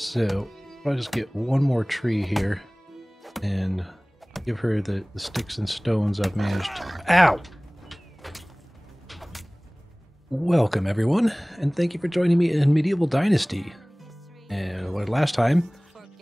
So, I'll just get one more tree here and give her the, the sticks and stones I've managed. Ow! Welcome, everyone, and thank you for joining me in Medieval Dynasty. And last time,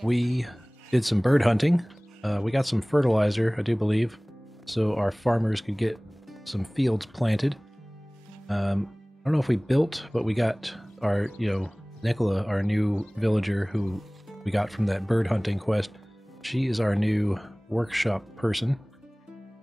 we did some bird hunting. Uh, we got some fertilizer, I do believe, so our farmers could get some fields planted. Um, I don't know if we built, but we got our, you know, Nicola, our new villager who we got from that bird hunting quest. She is our new workshop person.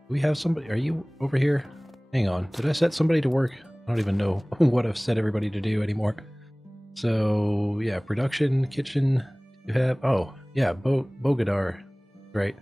We have somebody? Are you over here? Hang on. Did I set somebody to work? I don't even know what I've set everybody to do anymore. So, yeah, production, kitchen, you have... Oh, yeah, Bo Bogadar. Right.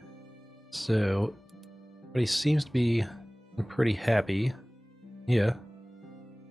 So, but he seems to be pretty happy. Yeah.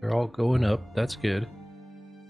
They're all going up. That's good.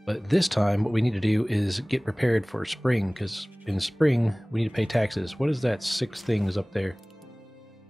But this time, what we need to do is get prepared for spring, because in spring, we need to pay taxes. What is that six things up there?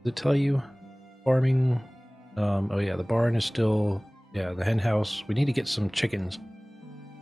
Does it tell you? Farming. Um, oh yeah, the barn is still... Yeah, the hen house. We need to get some chickens.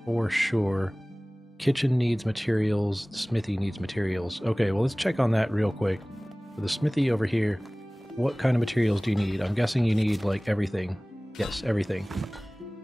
For sure. Kitchen needs materials. The smithy needs materials. Okay, well let's check on that real quick. For the smithy over here, what kind of materials do you need? I'm guessing you need, like, everything. Yes, everything.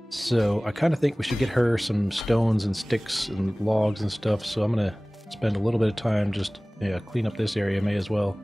So I kind of think we should get her some stones and sticks and logs and stuff. So I'm going to spend a little bit of time just yeah, clean up this area, may as well.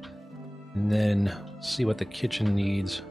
And then see what the kitchen needs.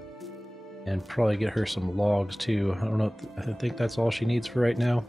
And probably get her some logs too. I don't know, I think that's all she needs for right now.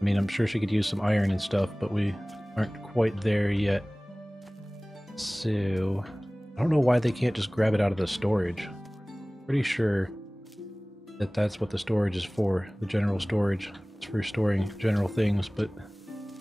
I mean, I'm sure she could use some iron and stuff, but we aren't quite there yet. So, I don't know why they can't just grab it out of the storage. Pretty sure that that's what the storage is for, the general storage. It's for storing general things, but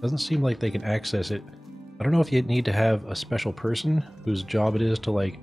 doesn't seem like they can access it. I don't know if you need to have a special person whose job it is to like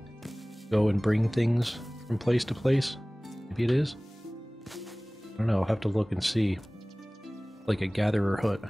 go and bring things from place to place. Maybe it is. I don't know, I'll have to look and see. Like a gatherer hut.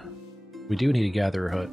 We do need a gatherer hut.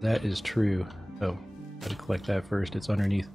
That is true. Oh, gotta collect that first. It's underneath.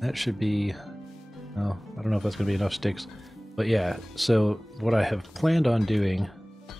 That should be well, I don't know if that's going to be enough sticks. But yeah, so what I have planned on doing,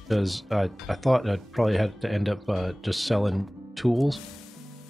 because I, I thought I'd probably had to end up uh, just selling tools,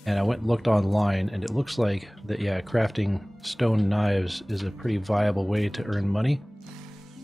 and I went and looked online, and it looks like that, yeah, crafting stone knives is a pretty viable way to earn money,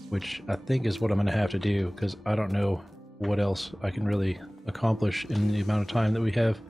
which I think is what I'm going to have to do, because I don't know what else I can really accomplish in the amount of time that we have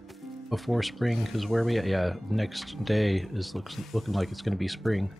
before spring, because where we at? Yeah, next day is looks looking like it's going to be spring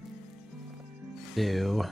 do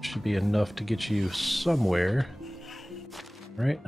should be enough to get you somewhere. Right?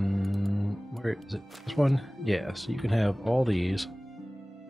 Mm, where is it? This one? Yeah, so you can have all these.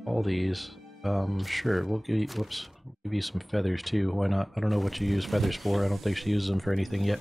All these. Um, sure, we'll give you, whoops, we'll give you some feathers too. Why not? I don't know what you use feathers for. I don't think she uses them for anything yet.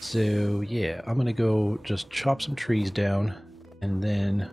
So, yeah, I'm gonna go just chop some trees down, and then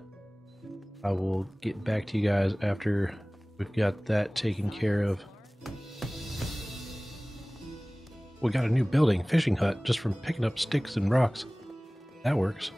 I will get back to you guys after we've got that taken care of. We got a new building, fishing hut, just from picking up sticks and rocks. That works.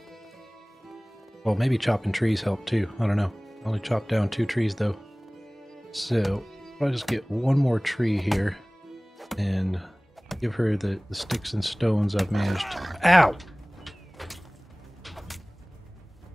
Well, maybe chopping trees help too. I don't know. Only chopped down two trees though. So, I'll just get one more tree here and give her the, the sticks and stones I've managed. Ow!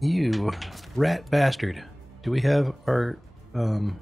You rat bastard. Do we have our um,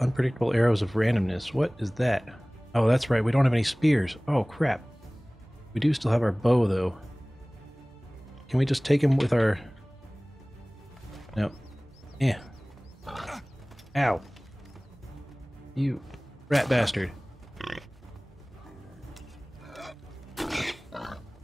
unpredictable arrows of randomness? What is that? Oh, that's right. We don't have any spears. Oh, crap. We do still have our bow, though. Can we just take him with our... No. Yeah. Ow. You rat bastard.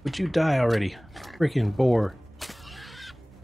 Would you die already? Freaking boar.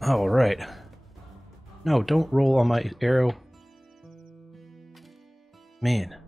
Alright. No, don't roll on my arrow. Man.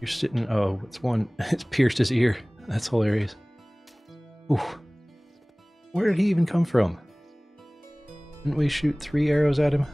You're sitting. Oh, it's one. It's pierced his ear. That's hilarious. Ooh. Where did he even come from? Didn't we shoot three arrows at him?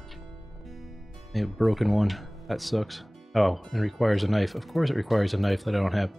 A broken one. That sucks. Oh, it requires a knife. Of course it requires a knife that I don't have.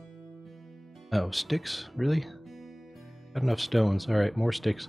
Oh, sticks? Really? Got enough stones. Alright, more sticks.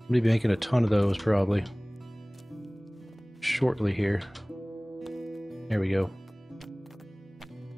I'm gonna be making a ton of those, probably. Shortly here. There we go.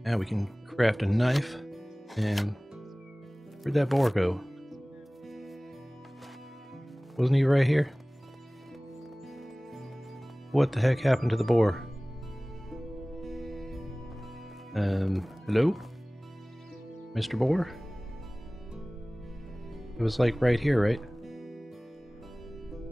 Now we can craft a knife. And where'd that boar go? Wasn't he right here? What the heck happened to the boar? Um, hello? Mr. Boar? It was like right here, right?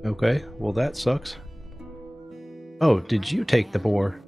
Okay, well that sucks. Oh, did you take the boar?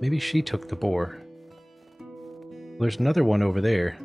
Maybe she took the boar. There's another one over there.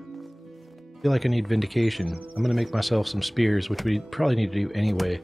I feel like I need vindication. I'm gonna make myself some spears, which we probably need to do anyway.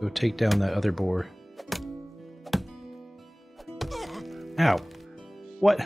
Go take down that other boar. Ow. What?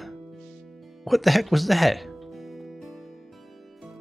What the heck was that?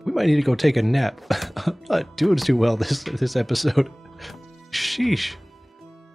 We might need to go take a nap. I'm not doing too well this this episode. Sheesh.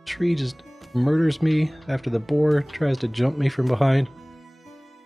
Tree just murders me after the boar tries to jump me from behind.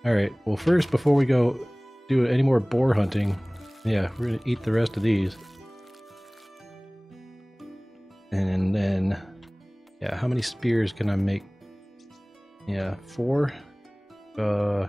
Alright, well first, before we go do any more boar hunting, yeah, we're gonna eat the rest of these. And then, yeah, how many spears can I make? Yeah, four? Uh,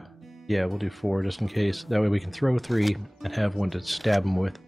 yeah, we'll do four just in case. That way we can throw three and have one to stab them with.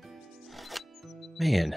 Man,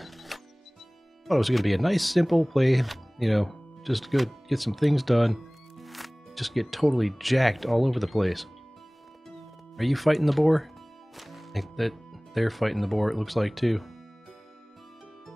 thought it was to be a nice, simple play. You know, just go get some things done. Just get totally jacked all over the place. Are you fighting the boar? I think that they're fighting the boar, it looks like, too.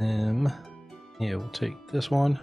Um, yeah, we'll take this one.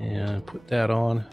And put that on.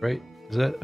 Right? Is that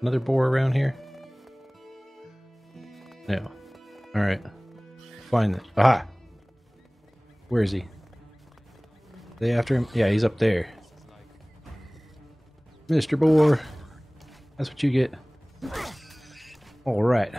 another boar around here? No. Alright. Find it. Aha! Where is he? They after him? Yeah, he's up there. Mr. Boar. That's what you get. Alright.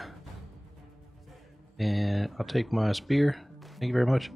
And I'll take my spear. Thank you very much.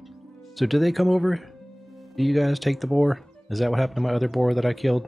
So did they come over? Do you guys take the boar? Is that what happened to my other boar that I killed?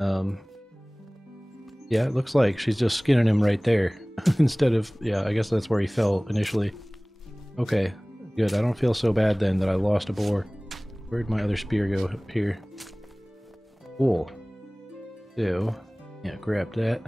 Um, yeah, it looks like she's just skinning him right there. Instead of, yeah, I guess that's where he fell initially. Okay, good. I don't feel so bad then that I lost a boar. Where'd my other spear go? Up here. Cool. So, yeah, grab that.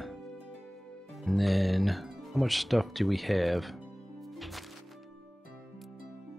And then, how much stuff do we have?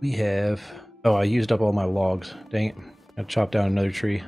We have... Oh, I used up all my logs. Dang it. I'll chop down another tree.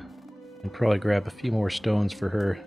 And probably grab a few more stones for her.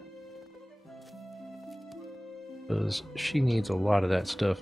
Because she needs a lot of that stuff.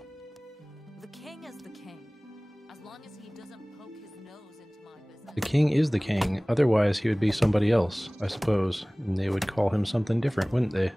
The king is the king, otherwise he would be somebody else, I suppose. And they would call him something different, wouldn't they?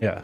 Yeah.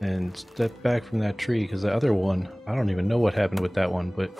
And step back from that tree, because the other one, I don't even know what happened with that one, but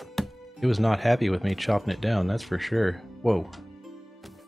it was not happy with me chopping it down, that's for sure. Whoa.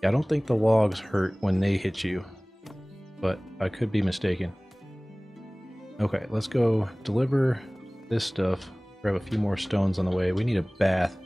Yeah, I don't think the logs hurt when they hit you, but I could be mistaken. Okay, let's go deliver this stuff. Grab a few more stones on the way. We need a bath.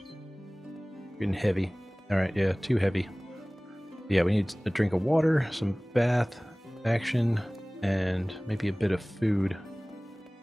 Getting heavy. Alright, yeah, too heavy. Yeah, we need a drink of water, some bath action, and maybe a bit of food.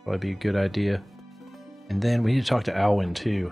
Probably be a good idea. And then we need to talk to Alwin too.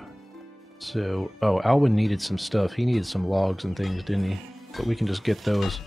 So, oh, Alwin needed some stuff. He needed some logs and things, didn't he? But we can just get those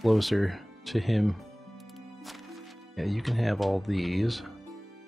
closer to him. Yeah, you can have all these.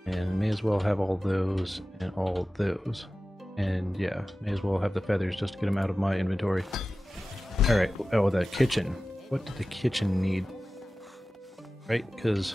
And may as well have all those and all those. And yeah, may as well have the feathers just to get them out of my inventory. Alright, oh, the kitchen. What did the kitchen need? Right, because...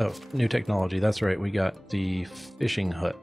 Oh, new technology, that's right, we got the fishing hut.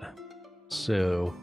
So...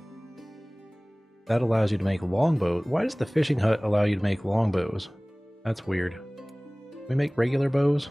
That allows you to make longbows. Why does the fishing hut allow you to make longbows? That's weird. We make regular bows?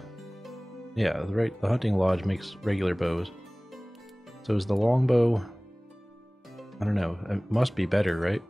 Yeah, the, right, the hunting lodge makes regular bows. So is the longbow... I don't know. It must be better, right?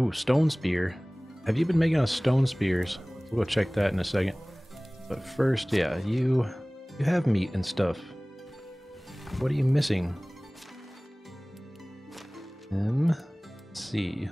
Ooh, stone spear. Have you been making us stone spears? We'll go check that in a second. But first, yeah, you you have meat and stuff. What are you missing? Um, let's see.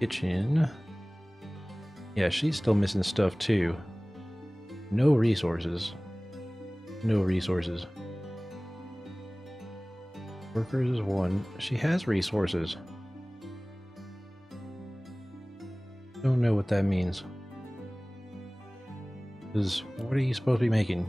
Kitchen. Yeah, she's still missing stuff too. No resources. No resources. Workers is one. She has resources. Don't know what that means. Because what are you supposed to be making?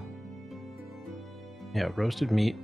Yeah, roasted meat.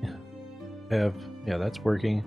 have, yeah, that's working.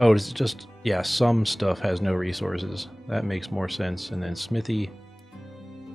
Oh, it's just, yeah, some stuff has no resources. That makes more sense. And then Smithy,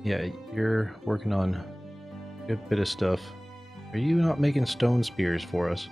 yeah, you're working on a good bit of stuff. Are you not making stone spears for us?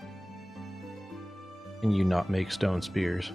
Can you not make stone spears?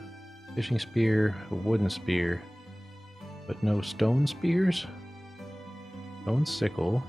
Fishing spear, a wooden spear, but no stone spears? Stone sickle.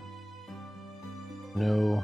No.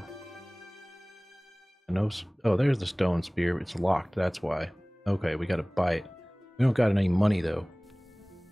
No. Oh, there's the stone spear. It's locked. That's why. Okay, we gotta buy it. We don't got any money though.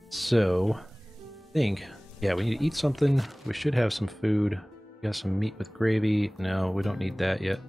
So, I think, yeah, we need to eat something. We should have some food. We got some meat with gravy. No, we don't need that yet.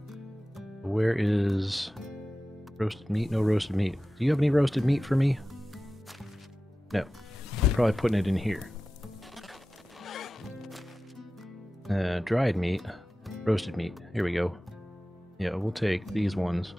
Where is roasted meat? No roasted meat. Do you have any roasted meat for me? No. I'm probably putting it in here. Uh, dried meat, roasted meat. Here we go. Yeah, we'll take these ones.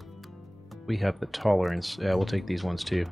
We have the tolerance. Yeah, we'll take these ones too.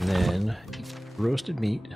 And then roasted meat.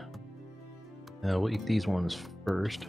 Uh, we'll eat these ones first.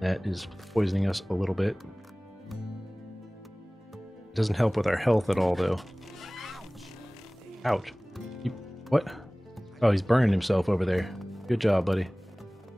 That is poisoning us a little bit. Doesn't help with our health at all, though. Ouch. You, what? Oh, he's burning himself over there. Good job, buddy.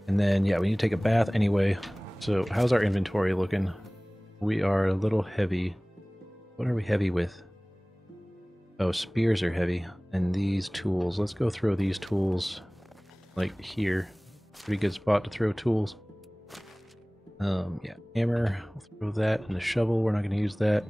And then, yeah, we need to take a bath anyway. So, how's our inventory looking? We are a little heavy. What are we heavy with? Oh, spears are heavy. And these tools. Let's go throw these tools, like, here. Pretty good spot to throw tools. Um, yeah, hammer. I'll throw that. And the shovel, we're not going to use that.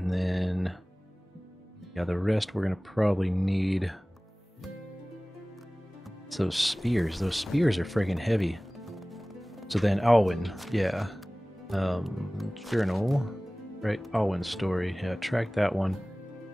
And then, yeah, the rest we're going to probably need. It's those spears. Those spears are freaking heavy. So then Alwin, yeah. Um, journal, right? Alwin's story. Yeah, track that one.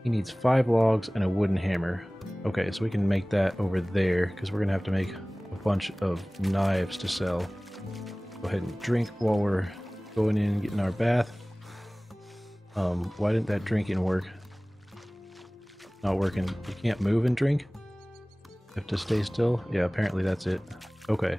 He needs five logs and a wooden hammer. Okay, so we can make that over there because we're gonna have to make a bunch of knives to sell. Go ahead and drink while we're going in and getting our bath. Um, why didn't that drinking work? Not working. You can't move and drink? You have to stay still? Yeah, apparently that's it. Okay.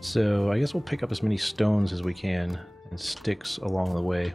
So I guess we'll pick up as many stones as we can and sticks along the way.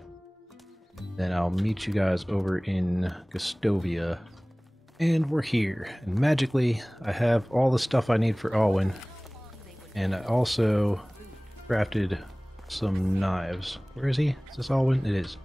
Then I'll meet you guys over in Gostovia. And we're here. And magically, I have all the stuff I need for Alwin. And I also crafted some knives. Where is he? Is this Alwin? It is.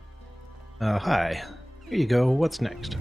Uh, hi. Here you go. What's next?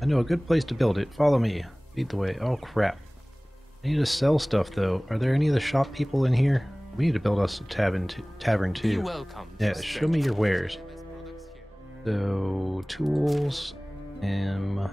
I know a good place to build it. Follow me. Lead the way. Oh, crap. I need to sell stuff, though. Are there any of the shop people in here? We need to build us a tavern, tavern too. welcome. Yeah, show me your wares. So, tools and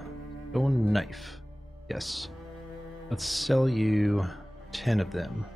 stone knife. Yes. Let's sell you 10 of them.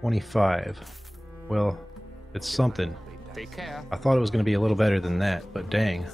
25. Well, it's something. Take care. I thought it was going to be a little better than that, but dang.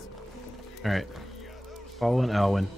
Alright. Following Alwin.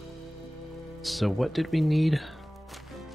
So what did we need?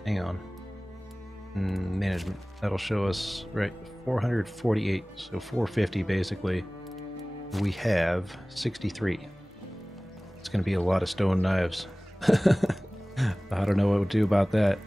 Hang on. Mm, management. That'll show us, right, 448. So 450 basically. We have 63. It's going to be a lot of stone knives. I don't know what we'll do about that.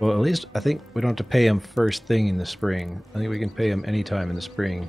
Well, at least I think we don't have to pay him first thing in the spring. I think we can pay him anytime in the spring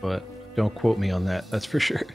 but don't quote me on that, that's for sure.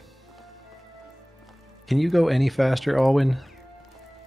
Can you go any faster, Alwin?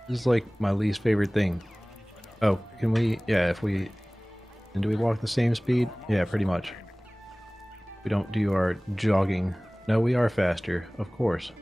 This is like my least favorite thing. Oh, can we? Yeah, if we... And do we walk the same speed? Yeah, pretty much. We don't do our jogging. No, we are faster, of course.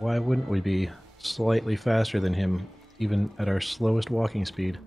Why wouldn't we be slightly faster than him, even at our slowest walking speed?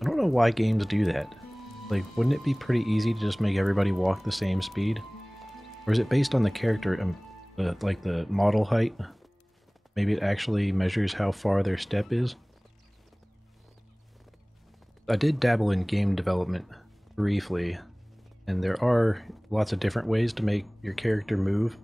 I don't know why games do that. Like, wouldn't it be pretty easy to just make everybody walk the same speed? Or is it based on the character and the like the model height? Maybe it actually measures how far their step is. I did dabble in game development briefly, and there are lots of different ways to make your character move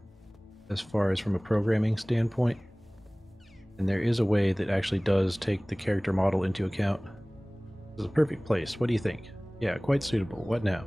as far as from a programming standpoint. And there is a way that actually does take the character model into account. This is a perfect place. What do you think? Yeah, quite suitable. What now?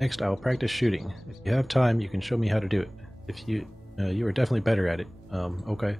Next, I'll practice shooting. If you have time, you can show me how to do it. If you, uh, you are definitely better at it. Um, okay.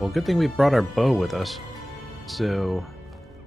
Well, good thing we brought our bow with us. So,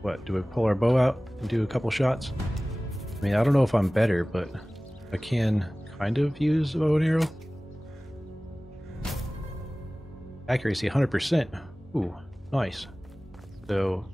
what? Do we pull our bow out and do a couple shots? I mean, I don't know if I'm better, but I can kind of use a bow and arrow. Accuracy 100%. Ooh, nice. So,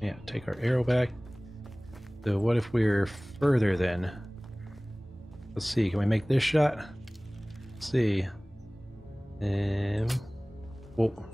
yeah, take our arrow back. So what if we're further then? Let's see, can we make this shot? Let's see. Um, whoa.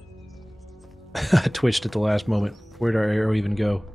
I twitched at the last moment. Where'd our arrow even go?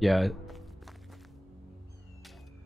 Yeah.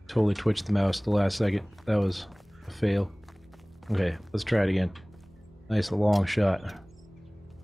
Totally twitched the mouse the last second. That was a fail. Okay, let's try it again. Nice long shot.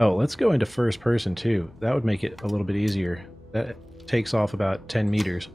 Oh, let's go into first person too. That would make it a little bit easier. That takes off about 10 meters.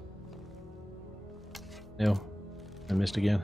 No, I missed again.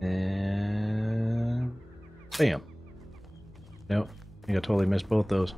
And bam. Nope, I think I totally missed both those.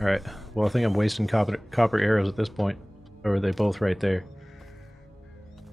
Alright, well I think I'm wasting copper, copper arrows at this point. Or are they both right there?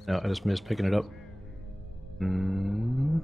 No, I just missed picking it up. Mm.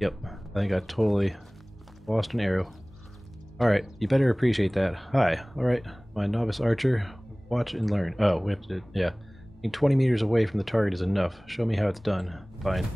Yep, I think I totally lost an arrow. Alright, you better appreciate that. Hi, alright, my novice archer. Watch and learn. Oh, we have to, yeah. Being 20 meters away from the target is enough. Show me how it's done. Fine.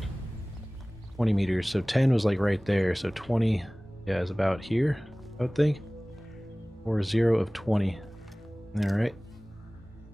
20 meters, so 10 was like right there, so 20, yeah, is about here, I would think. Or 0 of 20. Alright.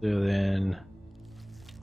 So then,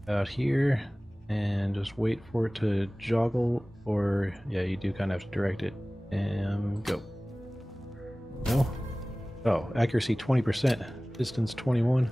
out here, and just wait for it to joggle or yeah you do kind of have to direct it and go no oh accuracy 20% distance 21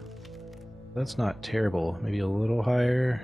that's not terrible maybe a little higher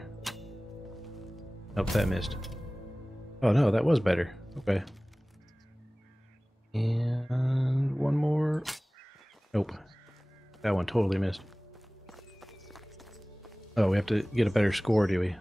nope that missed oh no that was better okay and one more nope that one totally missed oh we have to get a better score do we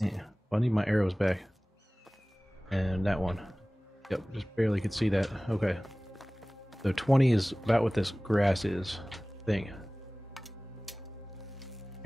yeah I need my arrows back and that one. Yep, just barely could see that. Okay. So 20 is about what this grass is. Thing.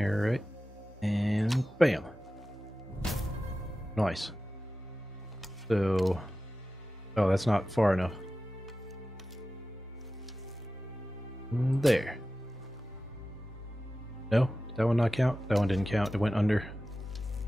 Alright. And bam. Nice. So... Oh, that's not far enough. There. No? That one not count? That one didn't count. It went under.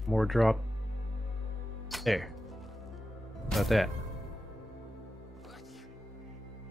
More drop. There about that?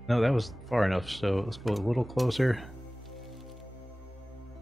No, that was far enough, so let's go a little closer.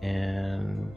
And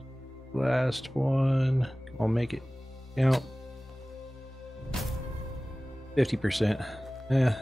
last one, I'll make it count. 50%. Yeah.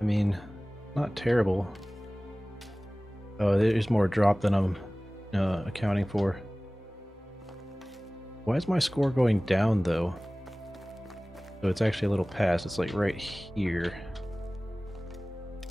I mean, not terrible. Oh, there's more drop than I'm uh, accounting for. Why is my score going down, though? So it's actually a little past. It's like right here.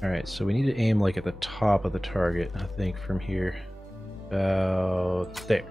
Alright, so we need to aim like at the top of the target, I think, from here. About there.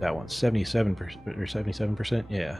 That one, 77% or 77%? Yeah.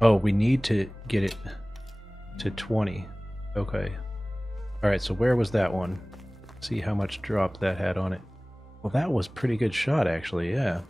Oh, we need to get it to 20. Okay. Alright, so where was that one? See how much drop that had on it. Well, that was pretty good shot, actually, yeah.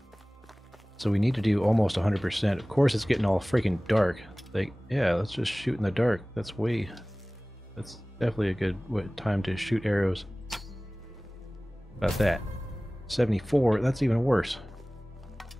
So we need to do almost 100%. Of course it's getting all freaking dark. Like, yeah, let's just shoot in the dark. That's way... That's definitely a good time to shoot arrows. About that. 74, that's even worse.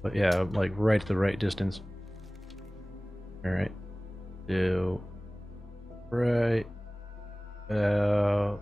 But yeah, like right at the right distance. Alright. Do... Right... Uh...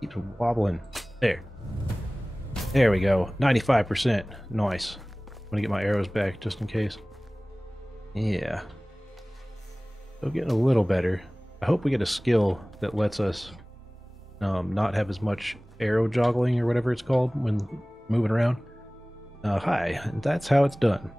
Keeps wobbling. There. There we go. 95%. Nice I'm to get my arrows back just in case. Yeah. So getting a little better. I hope we get a skill that lets us um, not have as much arrow joggling or whatever it's called when moving around. Uh, hi, that's how it's done.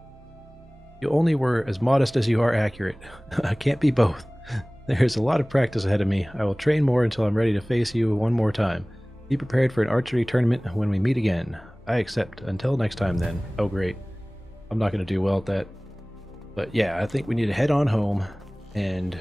You only were as modest as you are accurate. I can't be both. There's a lot of practice ahead of me. I will train more until I'm ready to face you one more time. Be prepared for an archery tournament when we meet again. I accept. Until next time then. Oh great. I'm not going to do well at that. But yeah, I think we need to head on home and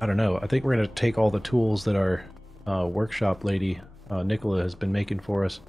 I don't know. I think we're going to take all the tools that our uh, workshop lady, uh, Nicola, has been making for us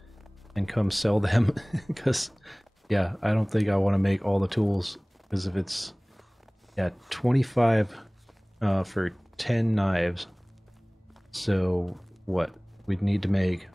and come sell them. Because, yeah, I don't think I want to make all the tools. Because if it's, yeah, 25 uh, for 10 knives. So, what? We'd need to make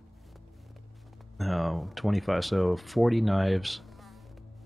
Oh, 25. So 40 knives,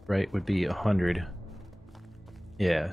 right, would be 100. Yeah.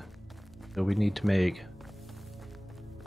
So we need to make,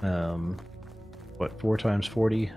um, what, 4 times 40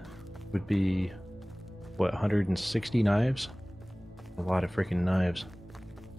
would be, what, 160 knives? A lot of freaking knives.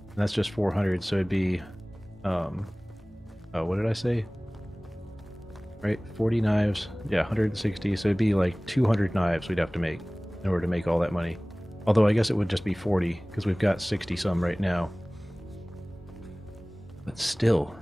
And that's just 400, so it'd be, um, oh, what did I say? Right, 40 knives, yeah, 160, so it'd be like 200 knives we'd have to make in order to make all that money. Although I guess it would just be 40, because we've got 60 some right now. But still,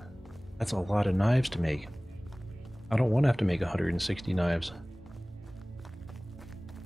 that's a lot of knives to make. I don't want to have to make 160 knives.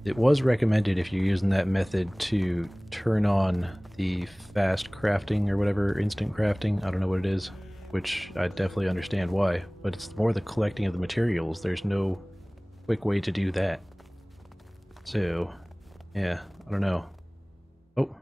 It was recommended if you're using that method to turn on the fast crafting or whatever, instant crafting, I don't know what it is, which I definitely understand why, but it's more the collecting of the materials. There's no quick way to do that. So, yeah, I don't know. Oh.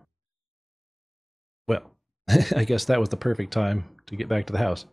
Well, I guess that was the perfect time to get back to the house.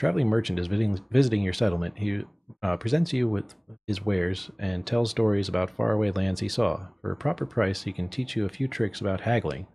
Traveling merchant is visiting, visiting your settlement. He uh, presents you with his wares and tells stories about faraway lands he saw. For a proper price, he can teach you a few tricks about haggling.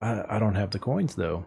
I, I don't have the coins, though.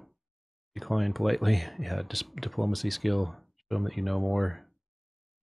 Decline politely. Yeah, dis- diplomacy skill. Show him that you know more.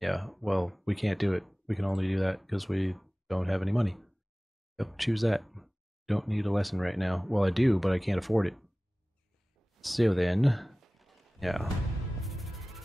Yeah, well, we can't do it. We can only do that because we don't have any money. Yep, choose that. Don't need a lesson right now. Well, I do, but I can't afford it. So then, yeah.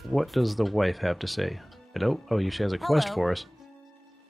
What does the wife have to say? Hello? Oh, she has a quest Hello. for us.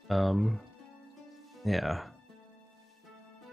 Um, yeah.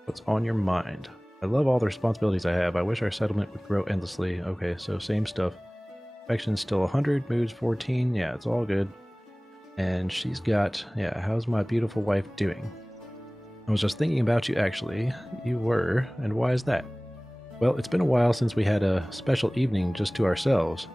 What's on your mind? I love all the responsibilities I have. I wish our settlement would grow endlessly. Okay, so same stuff. Affection's still 100, moods 14. Yeah, it's all good. And she's got, yeah, how's my beautiful wife doing? I was just thinking about you actually. You were, and why is that? Well, it's been a while since we had a special evening just to ourselves.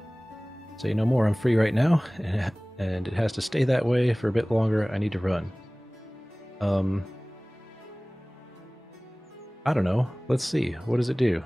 Say no more, I'm free right now, and it has to stay that way for a bit longer. I need to run. Um, I don't know. Let's see. What does it do?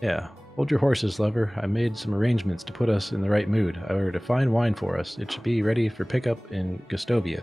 Yeah. Hold your horses, lover. I made some arrangements to put us in the right mood. I ordered a fine wine for us. It should be ready for pickup in Gostovia.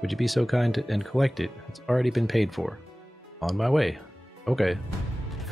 Would you be so kind to, and collect it? It's already been paid for. On my way. Okay.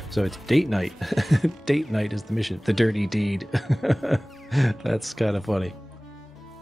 So it's date night. date night is the mission. The dirty deed. That's kind of funny.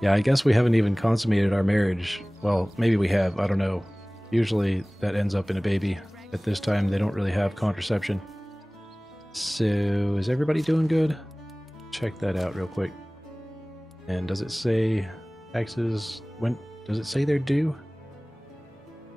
Yeah, I guess we haven't even consummated our marriage. Well, maybe we have. I don't know. Usually that ends up in a baby. At this time, they don't really have contraception. So, is everybody doing good? Check that out real quick. And does it say taxes? When does it say they're due?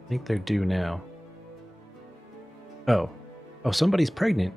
I think they're due now. Oh, oh, somebody's pregnant.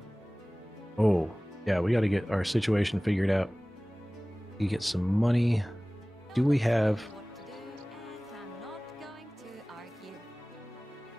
Oh, yeah, we got to get our situation figured out. You get some money. Do we have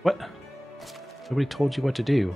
What? Nobody told you what to do.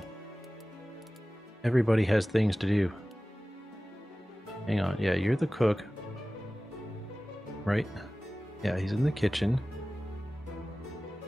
Everybody has things to do. Hang on. Yeah, you're the cook. Right? Yeah, he's in the kitchen.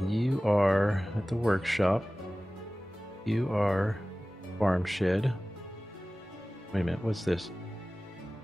You are at the workshop. You are farm shed. Wait a minute, what's this?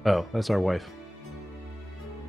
Oh, that's our wife.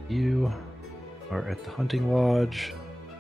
You are at the hunting lodge.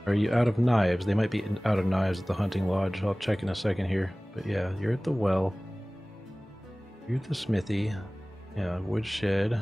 Are you out of knives? They might be out of knives at the hunting lodge. I'll check in a second here. But yeah, you're at the well. You're at the smithy. Yeah, woodshed.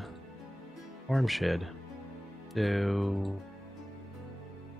Farm shed. So,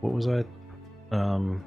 what was I? Um,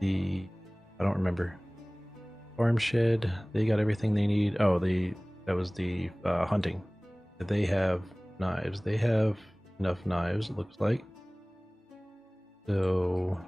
the I don't remember. Farm shed. They got everything they need. Oh, the that was the uh, hunting. They have knives. They have enough knives. It looks like. So,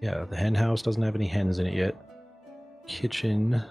yeah, the hen house doesn't have any hens in it yet. Kitchen,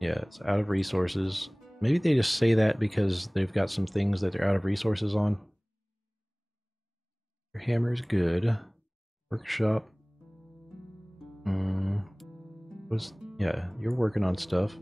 yeah, it's out of resources. Maybe they just say that because they've got some things that they're out of resources on. Your hammer's good. Workshop. Mm, was yeah, you're working on stuff.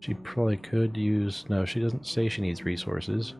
She probably could use. No, she doesn't say she needs resources.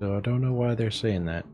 So I don't know why they're saying that.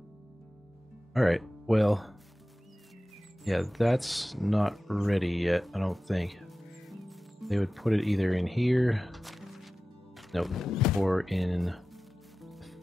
Alright, well. Yeah, that's not ready yet, I don't think. They would put it either in here. Nope. Or in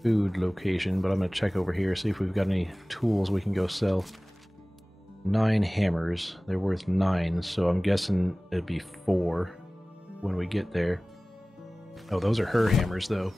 food location, but I'm gonna check over here, see if we've got any tools we can go sell. nine hammers. They're worth nine, so I'm guessing it'd be four when we get there. Oh, those are her hammers, though.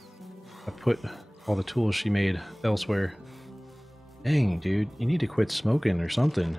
I put all the tools she made elsewhere. Dang, dude, you need to quit smoking or something.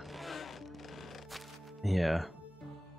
Yeah.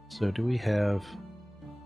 So do we have...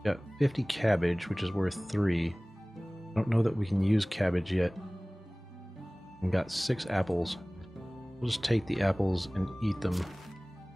Got 50 cabbage, which is worth 3. I don't know that we can use cabbage yet. And got 6 apples. We'll just take the apples and eat them.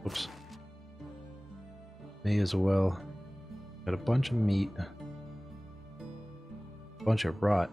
Oops. May as well. Got a bunch of meat. A bunch of rot.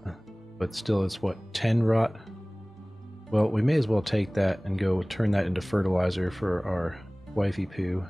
But still, it's what, 10 rot? Well, we may as well take that and go turn that into fertilizer for our wifey poo.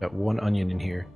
Got one onion in here.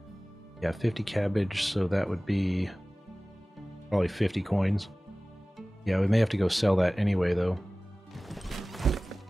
Yeah, 50 cabbage, so that would be probably 50 coins. Yeah, we may have to go sell that anyway, though.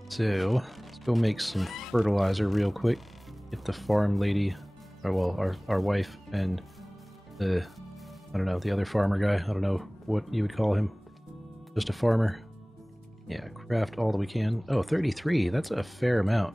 So, let's go make some fertilizer real quick. Get the farm lady, or well, our, our wife and the, I don't know, the other farmer guy. I don't know what you would call him. Just a farmer. Yeah, craft all that we can. Oh, 33. That's a fair amount.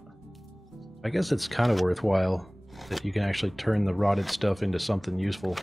I guess it's kind of worthwhile that you can actually turn the rotted stuff into something useful.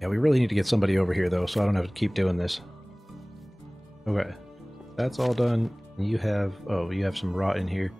Yeah, we really need to get somebody over here, though, so I don't have to keep doing this. Okay. That's all done. You have... Oh, you have some rot in here.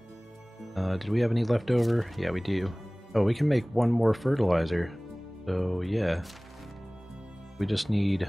Uh, did we have any left over? Yeah, we do. Oh, we can make one more fertilizer. So, yeah. We just need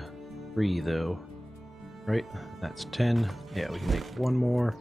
three, though. Right? That's 10. Yeah, we can make one more.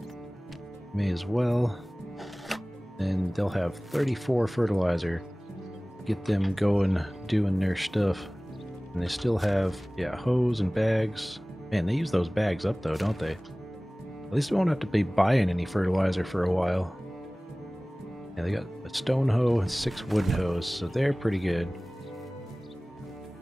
May as well. And they'll have 34 fertilizer. Get them going, doing their stuff. And they still have, yeah, hose and bags. Man, they use those bags up though, don't they? At least we won't have to be buying any fertilizer for a while. Yeah, they got a stone hoe and six wooden hoes, so they're pretty good.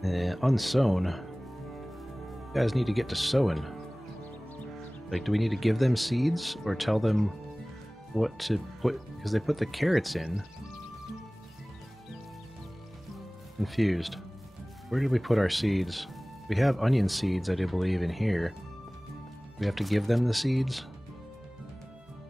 Uh, and unsown. You guys need to get to sowing. Like, do we need to give them seeds or tell them what to put? Because they put the carrots in. Confused. Where did we put our seeds? We have onion seeds, I do believe, in here. We have to give them the seeds?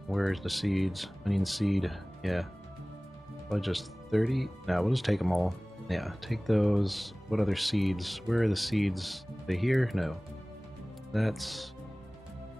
Where's the seeds? Onion seed. Yeah. Probably just 30? Now we'll just take them all. Yeah, take those. What other seeds? Where are the seeds? Are they here? No. That's...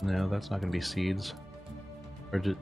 No, that's not going to be seeds. Or just...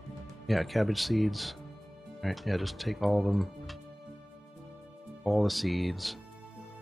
Yeah, cabbage seeds. Alright, yeah, just take all of them. All the seeds.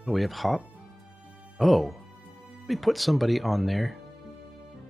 Oh, we have hop? Oh. We put somebody on there.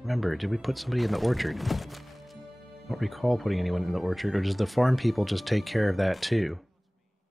Remember, did we put somebody in the orchard? I don't recall putting anyone in the orchard, or does the farm people just take care of that too?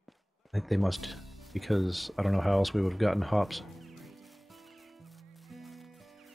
I think they must, because I don't know how else we would have gotten hops.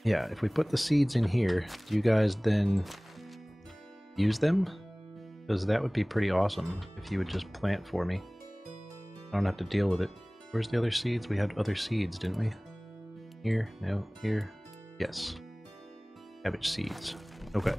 Yeah, if we put the seeds in here, do you guys then use them? Because that would be pretty awesome if you would just plant for me. I don't have to deal with it. Where's the other seeds? We had other seeds, didn't we? Here? No? Here? Yes. Cabbage seeds. Okay.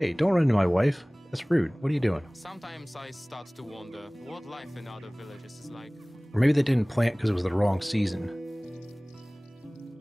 Hey, don't run into my wife. That's rude. What are you doing? Sometimes I start to wonder what life in other villages is like. Or maybe they didn't plant because it was the wrong season.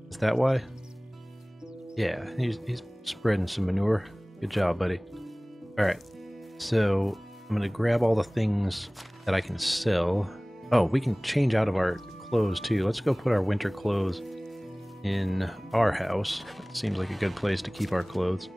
Is that why? Yeah, he's, he's spreading some manure. Good job, buddy. Alright, so I'm going to grab all the things that I can sell. Oh, we can change out of our clothes too. Let's go put our winter clothes in our house. It seems like a good place to keep our clothes.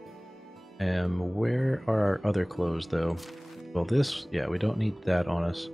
Um, where are our other clothes though? Well, this, yeah, we don't need that on us.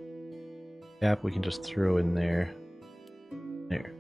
Cap we can just throw in there. There.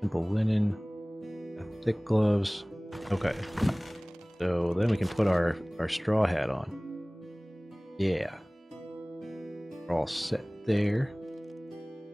Simple linen. Thick gloves. Okay. So then we can put our, our straw hat on. Yeah. We're all set there.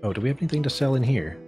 Oh, do we have anything to sell in here?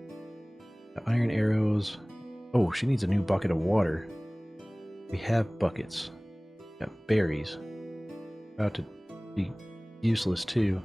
The iron arrows. Oh, she needs a new bucket of water. We have buckets. Got berries. About to be useless too.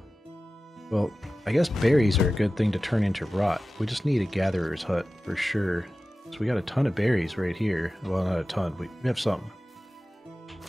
Well, I guess berries are a good thing to turn into rot. We just need a gatherer's hut for sure. So we got a ton of berries right here. Well, not a ton. We, have some.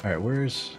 Alright, where's...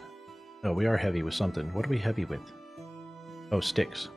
Oh, we are heavy with something. What are we heavy with? Oh, sticks.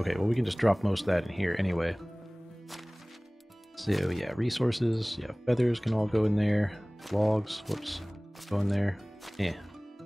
Okay, well we can just drop most of that in here anyway. So yeah, resources, yeah, feathers can all go in there. Logs, whoops, go in there. Yeah,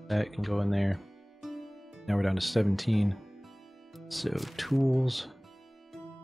that can go in there. Now we're down to 17. So tools.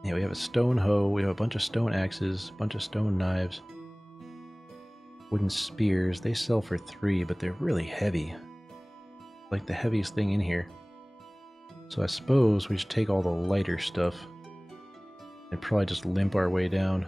Yeah, we have a stone hoe. We have a bunch of stone axes, a bunch of stone knives, wooden spears. They sell for three, but they're really heavy. Like the heaviest thing in here. So I suppose we should take all the lighter stuff and probably just limp our way down.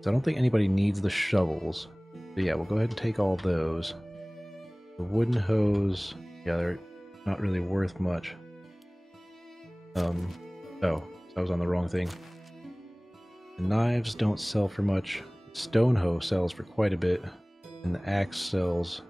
So I don't think anybody needs the shovels. But yeah, we'll go ahead and take all those. The wooden hose, yeah, they're not really worth much. Um, oh, I was on the wrong thing. Knives don't sell for much. Stone hoe sells for quite a bit, and the axe sells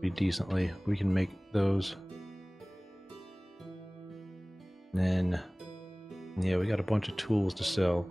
pretty decently. We can make those. And then, yeah, we got a bunch of tools to sell.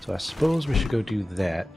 So I suppose we should go do that.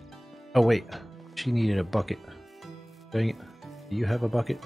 Oh wait, she needed a bucket. Dang it. Do you have a bucket?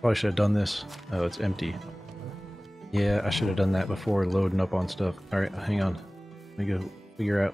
Probably should have done this. Oh, it's empty. Yeah, I should have done that before loading up on stuff. Alright, hang on. Let me go figure out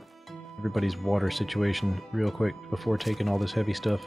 everybody's water situation real quick before taking all this heavy stuff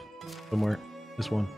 somewhere. This one.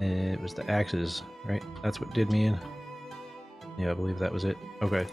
It was the axes, right? That's what did me in. Yeah, I believe that was it. Okay.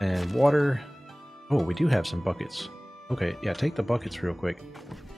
And water. Oh, we do have some buckets. Okay, yeah, take the buckets real quick.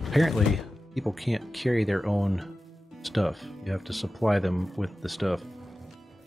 Apparently, people can't carry their own stuff. You have to supply them with the stuff.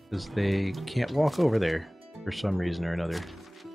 Because they can't walk over there for some reason or another.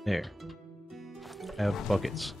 There. I Have buckets.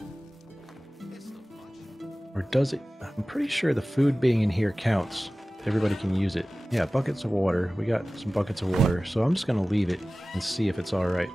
Or does it? I'm pretty sure the food being in here counts. Everybody can use it. Yeah, buckets of water. We got some buckets of water. So I'm just going to leave it and see if it's alright.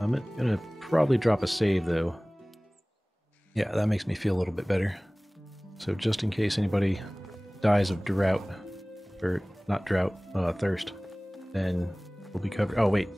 I'm going to probably drop a save though. Yeah, that makes me feel a little bit better. So just in case anybody dies of drought, or not drought, uh, thirst, then we'll be covered. Oh wait,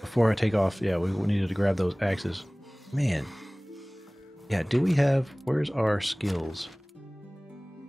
before I take off, yeah, we needed to grab those axes. Man, yeah, do we have, where's our skills?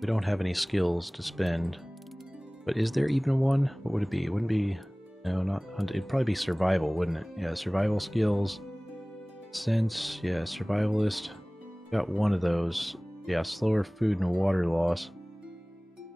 We don't have any skills to spend, but is there even one? What would it be? It wouldn't be, no, not, it'd probably be survival, wouldn't it? Yeah, survival skills, sense, yeah, survivalist, got one of those. Yeah, slower food and water loss.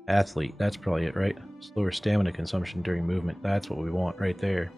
Athlete, that's probably it, right? Slower stamina consumption during movement. That's what we want right there.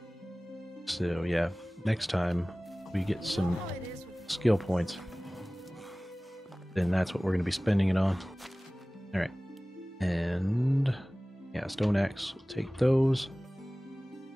So yeah, next time we get some skill points, then that's what we're going to be spending it on. Alright. And yeah, stone axe, we'll take those.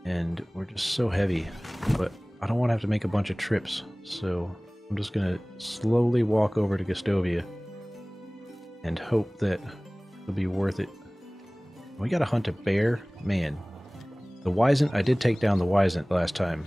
And we're just so heavy, but I don't want to have to make a bunch of trips, so I'm just going to slowly walk over to Gostovia and hope that it'll be worth it. We got to hunt a bear? Man. The wisent, I did take down the wisent last time.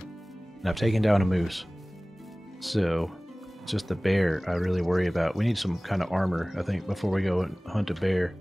And I've taken down a moose. So, it's just the bear I really worry about. We need some kind of armor, I think, before we go and hunt a bear.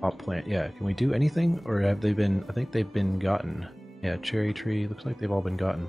Pop plant, yeah. Can we do anything? Or have they been, I think they've been gotten. Yeah, cherry tree, looks like they've all been gotten.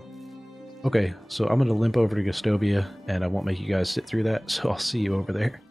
Okay, so I'm to limp over to Gostovia, and I won't make you guys sit through that, so I'll see you over there.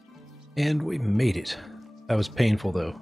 And we made it. That was painful, though.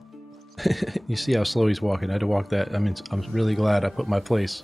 you see how slow he's walking. I had to walk that. I mean, I'm really glad I put my place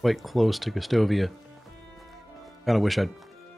quite close to Gostovia. Kind of wish I'd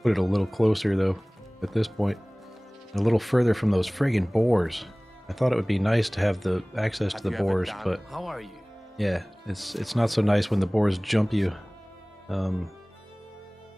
put it a little closer, though, at this point. A little further from those friggin' boars. I thought it would be nice to have the access to the boars, but... How are you? Yeah, it's it's not so nice when the boars jump you. Um,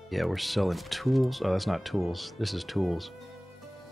yeah, we're selling tools. Oh, that's not tools. This is tools.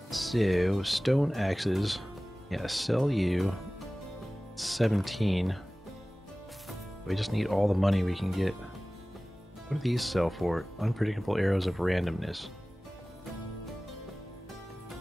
So, stone axes. Yeah, sell you. 17. We just need all the money we can get. What do these sell for? Unpredictable arrows of randomness.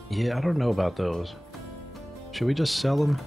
Yeah, I don't know about those. Should we just sell them?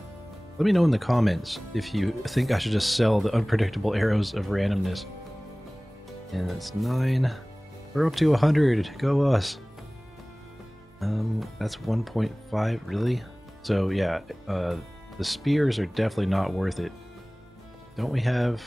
Let me know in the comments if you think I should just sell the unpredictable arrows of randomness. And that's 9. We're up to 100. Go us. Um, that's 1.5, really? So yeah, uh, the spears are definitely not worth it. Don't we have...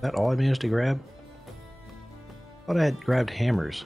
That all I managed to grab? Thought I had grabbed hammers.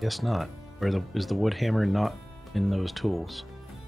Guess not. Or the, is the wood hammer not in those tools?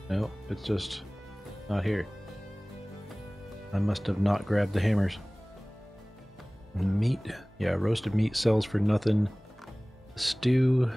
No, it's just not here. I must have not grabbed the hammers. Meat. Yeah, roasted meat sells for nothing. Stew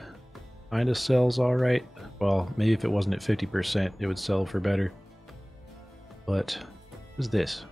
kind of sells alright. Well, maybe if it wasn't at 50%, it would sell for better. But What's this?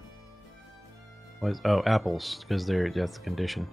What? Oh, apples, because they're that's the condition.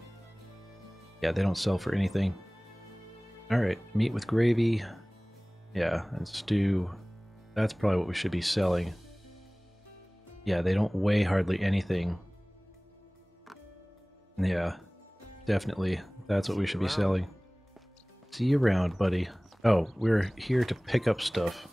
Yeah, they don't sell for anything. All right, meat with gravy. Yeah, and stew. That's probably what we should be selling. Yeah, they don't weigh hardly anything. Yeah, definitely. That's what we should be selling. See you around, buddy. Oh, we're here to pick up stuff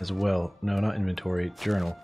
as well. No, not inventory, journal.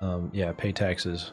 Um, yeah, pay taxes.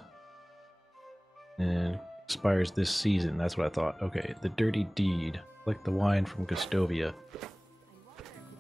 And expires this season. That's what I thought. Okay, the dirty deed. Like the wine from Gostovia.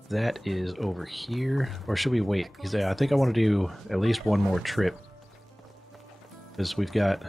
That is over here. Or should we wait? Because I think I want to do at least one more trip. Because we've got...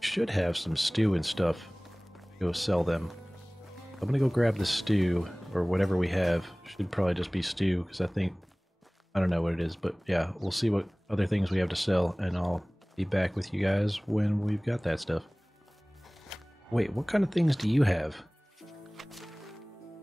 Should have some stew and stuff. Go sell them. I'm gonna go grab the stew, or whatever we have. Should probably just be stew, because I think... I don't know what it is, but yeah, we'll see what other things we have to sell, and I'll be back with you guys when we've got that stuff. Wait, what kind of things do you have?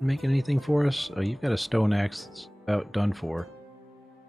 Making anything for us? Oh, you've got a stone axe that's about done for.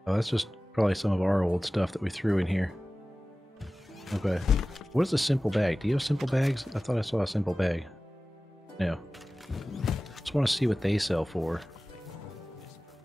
Oh, that's just probably some of our old stuff that we threw in here. Okay. What is a simple bag? Do you have simple bags? I thought I saw a simple bag. No. Just want to see what they sell for.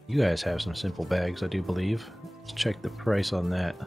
You guys have some simple bags, I do believe. Let's check the price on that.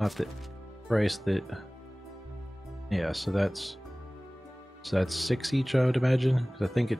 Not the price that... Yeah, so that's... So that's six each, I would imagine? Because I think it...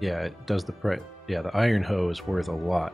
Yeah, it does the price... Yeah, the iron hoe is worth a lot.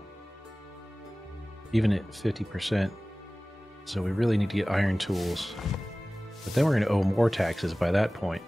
Even at 50%. So we really need to get iron tools. But then we're going to owe more taxes by that point.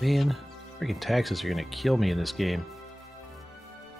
Man, freaking taxes are to kill me in this game.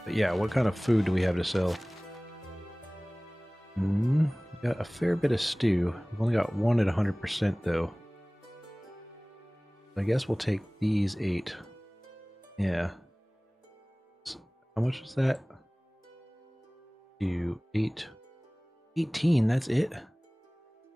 But yeah, what kind of food do we have to sell? Hmm, got a fair bit of stew. We've only got one at 100% though. I guess we'll take these eight. Yeah. How much is that? Two, eight. 18, that's it?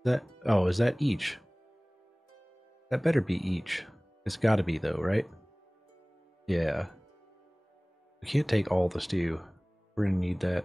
That oh, is that each? That better be each. It's gotta be though, right? Yeah. We can't take all the stew. We're gonna need that.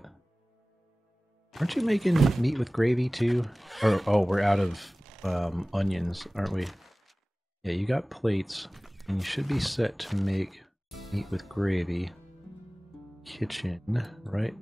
Aren't you making meat with gravy too? Or oh, we're out of um, onions, aren't we? Yeah, you got plates, and you should be set to make meat with gravy. Kitchen, right?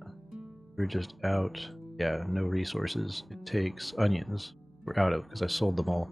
We're just out. Yeah, no resources. It takes onions. We're out of because I sold them all.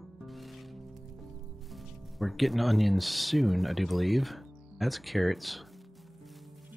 We're getting onions soon, I do believe. That's carrots.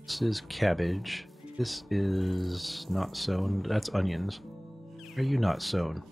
This is cabbage. This is not sown. That's onions. Are you not sown?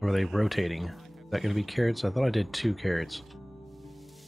Or are they rotating? Is that going to be carrots? I thought I did two carrots.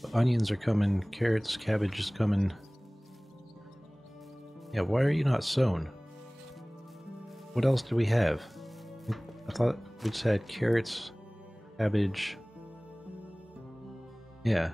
But onions are coming. Carrots, cabbage is coming. Yeah, why are you not sown? What else do we have? I thought we just had carrots, cabbage. Yeah.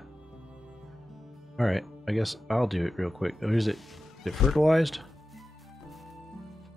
Alright, I guess I'll do it real quick. Oh, is it, is it fertilized?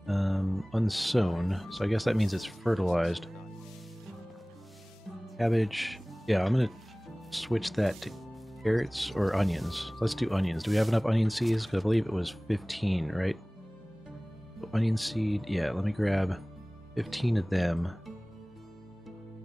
Um, unsown. So I guess that means it's fertilized. Cabbage. Yeah, I'm gonna switch that to carrots or onions. Let's do onions. Do we have enough onion seeds? Because I believe it was 15, right? onion seed. Yeah, let me grab 15 of them.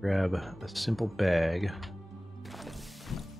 Grab a simple bag.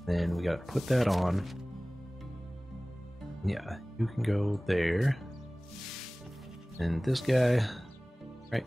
Then we gotta put that on. Yeah, you can go there. And this guy, right?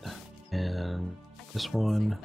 And this one,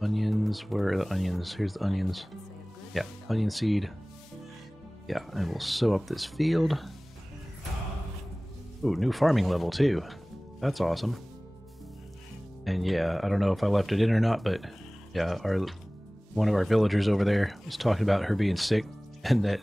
onions. Where are the onions? Here's the onions. Yeah, onion seed. Yeah, and we'll sow up this field. Ooh, new farming level too. That's awesome. And yeah, I don't know if I left it in or not, but yeah, our one of our villagers over there was talking about her being sick and that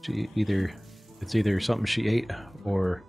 she either it's either something she ate or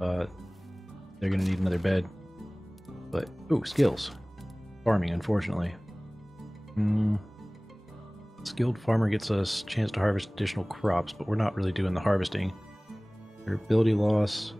uh, they're gonna need another bed. But ooh, skills. Farming, unfortunately. Mm. Skilled farmer gets us chance to harvest additional crops, but we're not really doing the harvesting. Your ability loss.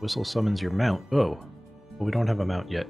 Whistle summons your mount. Oh, well, we don't have a mount yet.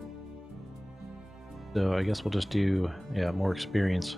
So I guess we'll just do, yeah, more experience.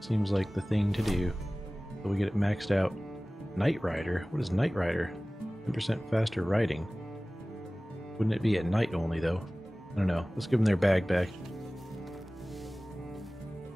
Seems like the thing to do. So we get it maxed out. Night Rider? What is Night Rider? 10% faster riding. Wouldn't it be at night only, though? I don't know. Let's give them their bag back.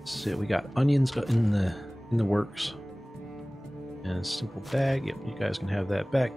So we got onions in the in the works. And a simple bag. Yep, you guys can have that back.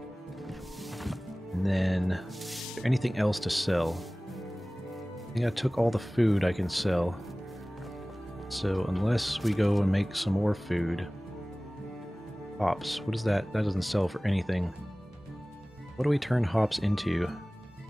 And then is there anything else to sell? I think I took all the food I can sell. So unless we go and make some more food. Hops. What is that? That doesn't sell for anything. What do we turn hops into?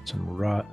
Some rot.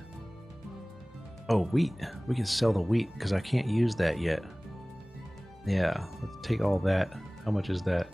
Oh, wheat. We can sell the wheat because I can't use that yet. Yeah, let's take all that. How much is that?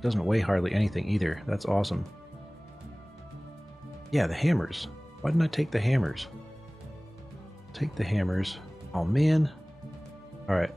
Doesn't weigh hardly anything either. That's awesome. Yeah, the hammers. Why didn't I take the hammers? Take the hammers. Oh man. Alright.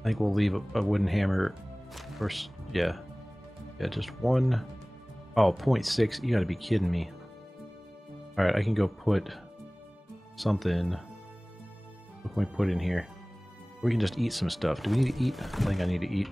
I think we'll leave a, a wooden hammer first. Yeah. Yeah, just one. Oh, 0.6. You gotta be kidding me. Alright, I can go put something. What can we put in here? We can just eat some stuff. Do we need to eat? I think I need to eat.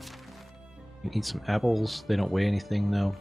Eat some apples. They don't weigh anything though.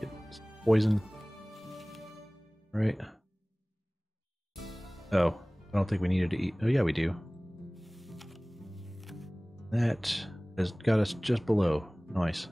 It's poison. Right. Oh, I don't think we needed to eat. Oh yeah, we do. That has got us just below. Nice.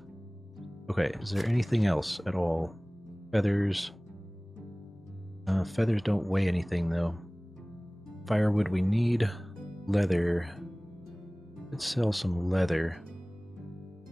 Okay, is there anything else at all? Feathers. Uh, feathers don't weigh anything though. Firewood we need. Leather. Let's sell some leather.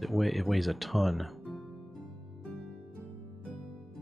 It, weigh, it weighs a ton.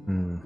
Hmm.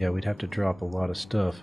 Yeah, we'd have to drop a lot of stuff.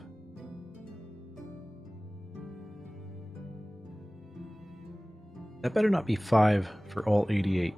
That better not be five for all 88.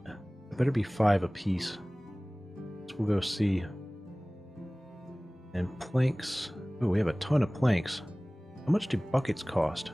Better be five apiece. So we'll go see. And planks. Oh, we have a ton of planks. How much do buckets cost?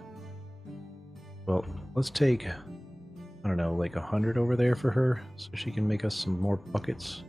Well, let's take, I don't know, like a hundred over there for her, so she can make us some more buckets.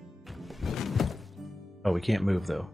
Oh, we can't move though.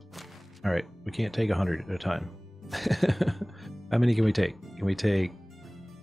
All right, we can't take a hundred at a time. How many can we take? Can we take,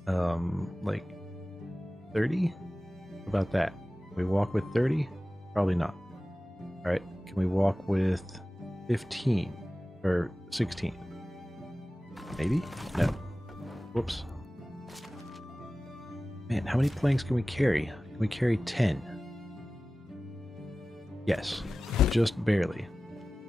um, like 30? About that. Can we walk with 30? Probably not. All right, can we walk with 15 or 16? Maybe? No. Whoops. Man, how many planks can we carry? Can we carry 10? Yes, just barely.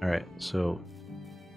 Alright, so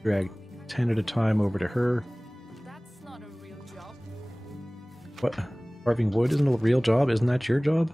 drag 10 at a time over to her. That's not a real job. What? Carving wood isn't a real job? Isn't that your job?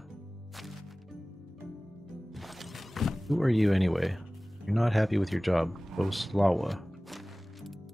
Who are you anyway? You're not happy with your job. Boslawa.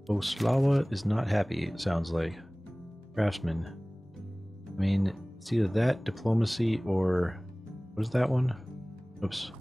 Boslawa is not happy, it sounds like. Craftsman. I mean, it's either that, diplomacy, or... What is that one? Oops.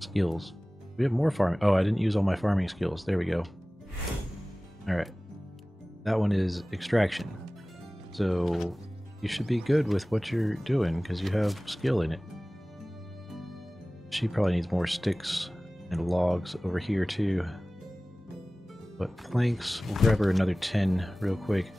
Skills. We have more farming. Oh, I didn't use all my farming skills. There we go. Alright. That one is extraction. So you should be good with what you're doing because you have skill in it. She probably needs more sticks and logs over here too. But planks, we'll grab her another 10 real quick.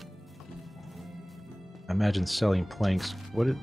I imagine selling planks. What did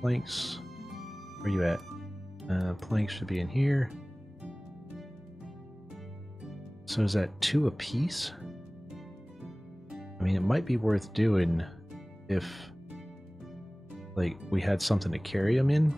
planks? Where you at? Uh, planks should be in here. So is that two a piece? I mean, it might be worth doing if, like, we had something to carry them in.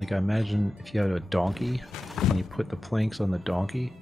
Like, I imagine if you had a donkey and you put the planks on the donkey,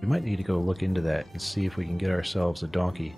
we might need to go look into that and see if we can get ourselves a donkey.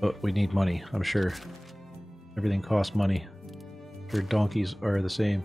But we need money, I'm sure. Everything costs money. Sure donkeys are the same.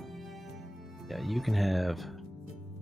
Yeah, you can have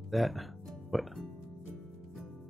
that. What?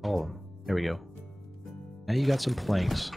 All of them. There we go. Now you got some planks.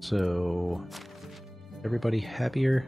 So, everybody happier?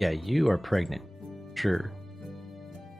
Yeah, you are pregnant. Sure.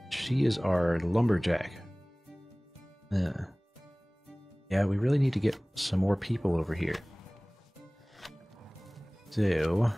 She is our lumberjack. Uh, yeah, we really need to get some more people over here. So,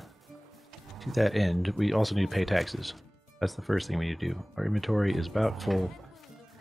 to that end, we also need to pay taxes. That's the first thing we need to do. Our inventory is about full,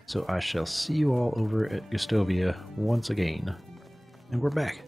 so I shall see you all over at Gostovia once again. And we're back.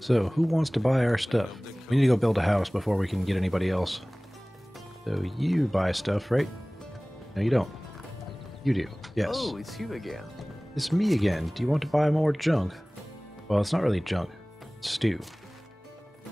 So, who wants to buy our stuff? We need to go build a house before we can get anybody else. So, you buy stuff, right? No, you don't. You do. Yes. Oh, it's you again. It's me again. Do you want to buy more junk? Well, it's not really junk. It's stew.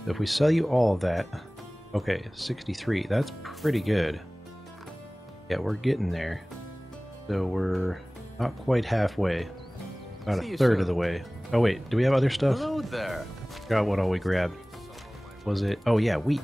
So if we sell you all of that, okay, 63. That's pretty good. Yeah, we're getting there. So we're not quite halfway. About See a third soon. of the way. Oh wait, do we have other stuff? Hello there. Forgot what all we grabbed. Was it? Oh yeah, wheat.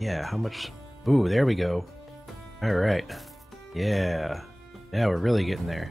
Yeah, how much? Ooh, there we go. All right. Yeah. Yeah, we're really getting there.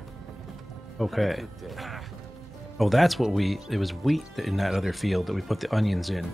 Okay. Oh, that's what we. It was wheat in that other field that we put the onions in.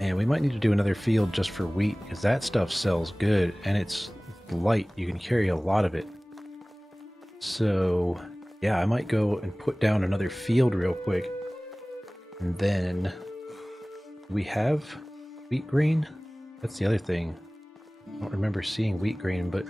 And we might need to do another field just for wheat because that stuff sells good and it's light. You can carry a lot of it. So, yeah, I might go and put down another field real quick. And then we have wheat grain? That's the other thing. I don't remember seeing wheat grain, but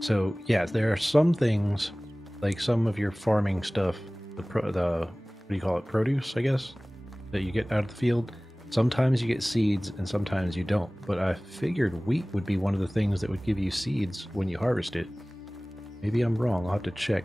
so yeah, there are some things like some of your farming stuff, the pro, the what do you call it, produce, I guess, that you get out of the field. Sometimes you get seeds and sometimes you don't. But I figured wheat would be one of the things that would give you seeds when you harvest it. Maybe I'm wrong. I'll have to check.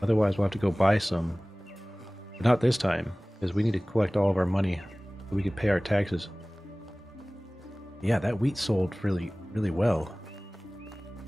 Otherwise, we'll have to go buy some. But not this time, because we need to collect all of our money so we can pay our taxes. Yeah, that wheat sold really, really well.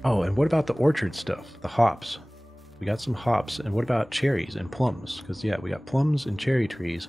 Oh, and what about the orchard stuff? The hops. We got some hops. And what about cherries and plums? Because, yeah, we got plums and cherry trees.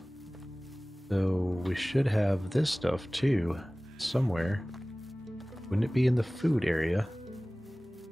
So we should have this stuff too, somewhere. Wouldn't it be in the food area?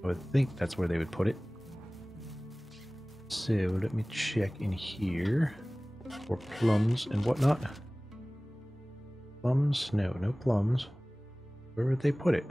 I would think that's where they would put it. So let me check in here for plums and whatnot. Plums? No, no plums. Where would they put it?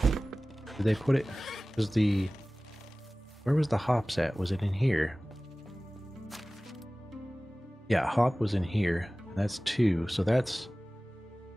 Did they put it? Was the where was the hops at? Was it in here? Yeah, hop was in here. That's two, so that's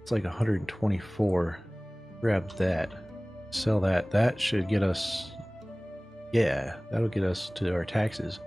it's like 124. Grab that, sell that. That should get us. Yeah, that'll get us to our taxes,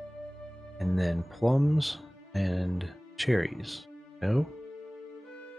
and then plums and cherries. No,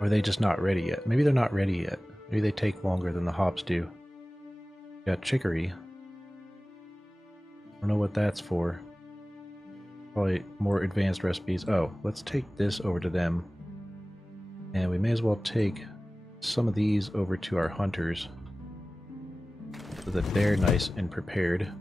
or are they just not ready yet? Maybe they're not ready yet. Maybe they take longer than the hops do. Got chicory. I don't know what that's for. Probably more advanced recipes. Oh, let's take this over to them. And we may as well take some of these over to our hunters. So that they're nice and prepared.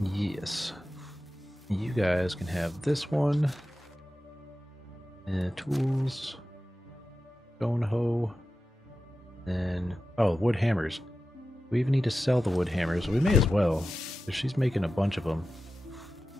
Yes. You guys can have this one. And tools. Stone hoe. and oh, wood hammers. We even need to sell the wood hammers. We may as well. she's making a bunch of them.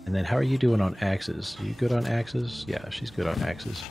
And then how are you doing on axes? you good on axes? Yeah, she's good on axes.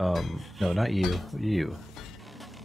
Um, no, not you. You.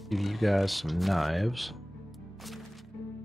Give you guys some knives.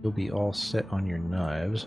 You'll be all set on your knives.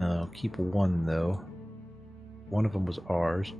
Uh, keep one though. One of them was ours.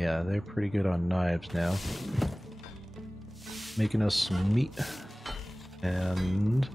Yeah, they're pretty good on knives now. Making us some meat. And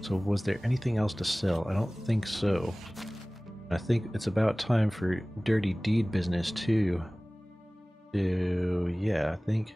so was there anything else to sell? I don't think so. I think it's about time for dirty deed business too. So yeah, I think is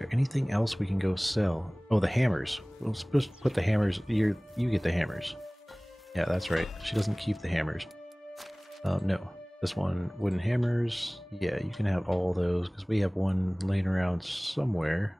there anything else we can go sell? Oh, the hammers. We'll supposed to put the hammers. You you get the hammers. Yeah, that's right. She doesn't keep the hammers. Um, no, this one wooden hammers. Yeah, you can have all those because we have one laying around somewhere.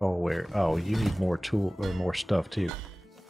Oh, where? Oh, you need more tool or more stuff too.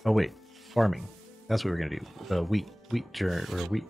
Oh wait, farming. That's what we're gonna do. The wheat, wheat germ or wheat.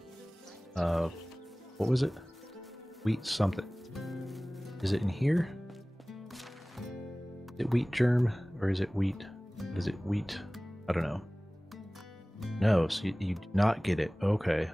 Uh, what was it? Wheat something. Is it in here? Is it wheat germ or is it wheat? Is it wheat? I don't know. No, so you, you do not get it. Okay.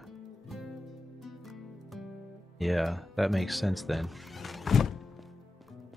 Yeah, that makes sense then.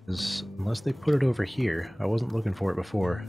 'Cause unless they put it over here, I wasn't looking for it before.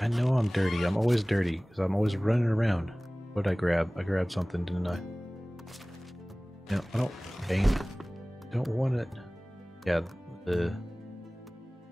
I know I'm dirty. I'm always dirty because I'm always running around. What did I grab? I grabbed something, didn't I? No, I don't. Dang. Don't want it. Yeah, the,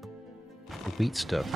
the wheat stuff.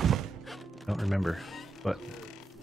I don't remember, but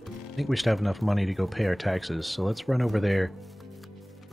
I think we should have enough money to go pay our taxes. So let's run over there,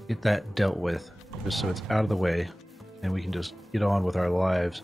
get that dealt with, just so it's out of the way, and we can just get on with our lives.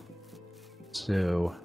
So,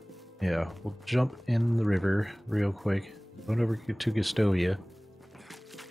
yeah, we'll jump in the river real quick. run over to Gostovia,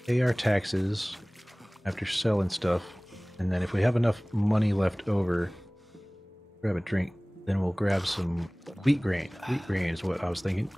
pay our taxes after selling stuff, and then if we have enough money left over, grab a drink. Then we'll grab some wheat grain. Wheat grain is what I was thinking.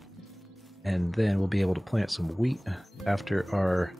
and then we'll be able to plant some wheat after our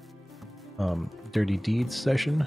um, dirty deeds session.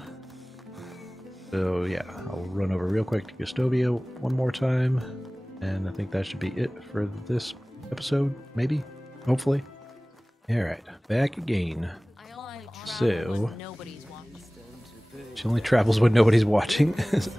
So yeah, I'll run over real quick to Gostovia one more time, and I think that should be it for this episode. Maybe, hopefully. All right, back again. I only travel So- when nobody's watching. She only travels when nobody's watching.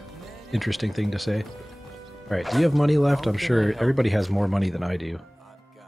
Interesting thing to say. All right, do you have money left? I'm sure everybody has more money than I do.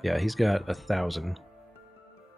Yeah, he's got a thousand.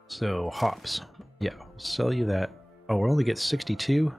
So hops. Yeah, sell you that. Oh, we only get 62.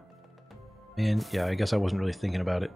And yeah, I guess I wasn't really thinking about it.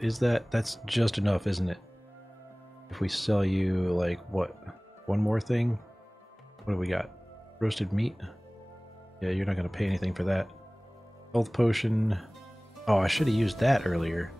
Is that that's just enough, isn't it? If we sell you like what? One more thing? What do we got? Roasted meat? Yeah, you're not gonna pay anything for that. Health potion. Oh, I should have used that earlier.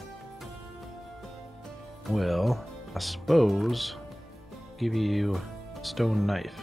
Well, I suppose give you stone knife.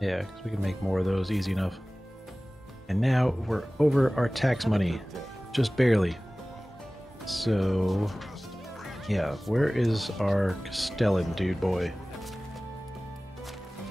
Yeah, because we can make more of those easy enough. And now we're over our tax money. Just barely. So, yeah, where is our Castellan dude boy?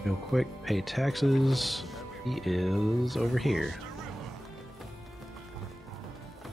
Real quick, pay taxes. He is over here.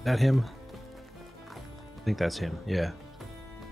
That him? I think that's him, yeah.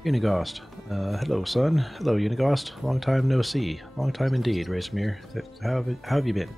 Uniegost. Uh, hello, son. Hello, Uniegost. Long time no see. Long time indeed, Racimir. Th- How have, how have you been?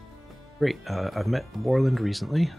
Great. Uh, I've met Warland recently.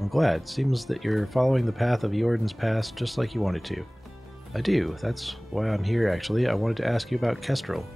I'm glad. Seems that you're following the path of Eordan's past just like you wanted to. I do. That's why I'm here, actually. I wanted to ask you about Kestrel.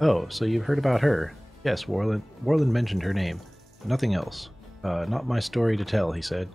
Oh, so you've heard about her? Yes, Warland, Warland mentioned her name. Nothing else. Uh, not my story to tell, he said.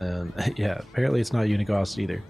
Um, yeah, apparently it's not Uniegost either.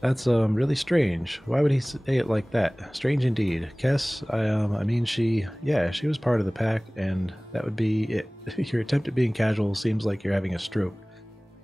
That's um really strange. Why would he say it like that? Strange indeed. Kess, I um I mean she yeah, she was part of the pack and that would be it. Your attempt at being casual seems like you're having a stroke.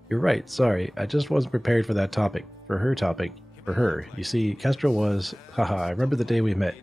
You're right, sorry. I just wasn't prepared for that topic. For her topic. For her. You see, Kestrel was haha, I remember the day we met.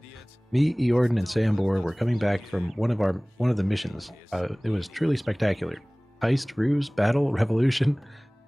Me, Eordan, and Sambor were coming back from one of our one of the missions. Uh, it was truly spectacular. Heist, ruse, battle, revolution,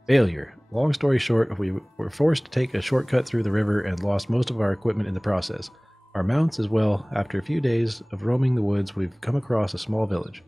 failure. Long story short, we were forced to take a shortcut through the river and lost most of our equipment in the process. Our mounts as well. After a few days of roaming the woods, we've come across a small village.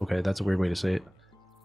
Okay, that's a weird way to say it.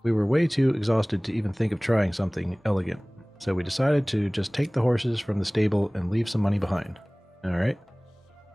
We were way too exhausted to even think of trying something elegant, so we decided to just take the horses from the stable and leave some money behind. Alright?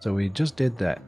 So we just did that.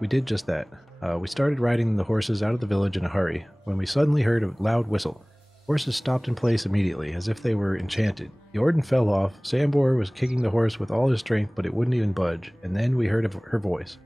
We did just that. Uh, we started riding the horses out of the village in a hurry when we suddenly heard a loud whistle. Horses stopped in place immediately, as if they were enchanted. Eordan fell off. Sambor was kicking the horse with all his strength, but it wouldn't even budge. And then we heard her voice.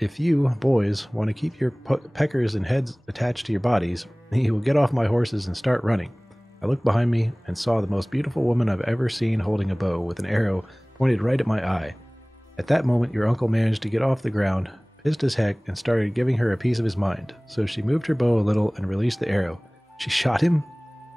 If you, boys, want to keep your peckers and heads attached to your bodies, you will get off my horses and start running. I looked behind me and saw the most beautiful woman I've ever seen holding a bow with an arrow pointed right at my eye. At that moment, your uncle managed to get off the ground, pissed as heck, and started giving her a piece of his mind. So she moved her bow a little and released the arrow. She shot him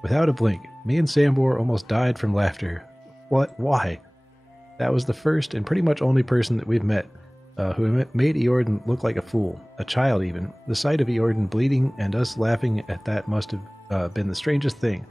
without a blink. Me and Sambor almost died from laughter. What? Why? That was the first and pretty much only person that we've met uh, who made Eordan look like a fool, a child even. The sight of Eordan bleeding and us laughing at that must have uh, been the strangest thing.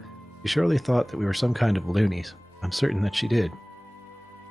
She surely thought that we were some kind of loonies. I'm certain that she did.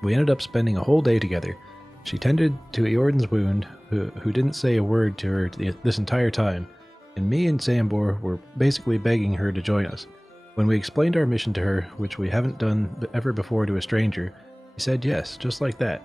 We ended up spending a whole day together. She tended to Eordan's wound, who, who didn't say a word to her this entire time, and me and Sambor were basically begging her to join us. When we explained our mission to her, which we haven't done ever before to a stranger, she said yes, just like that.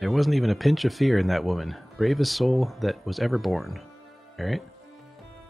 There wasn't even a pinch of fear in that woman, bravest soul that was ever born. Alright?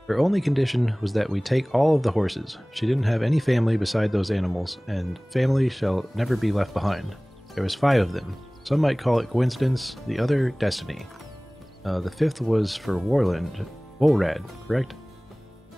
Her only condition was that we take all of the horses. She didn't have any family beside those animals, and family shall never be left behind. There was five of them. Some might call it coincidence, the other destiny. Uh, the fifth was for Warland, Wolrad, correct?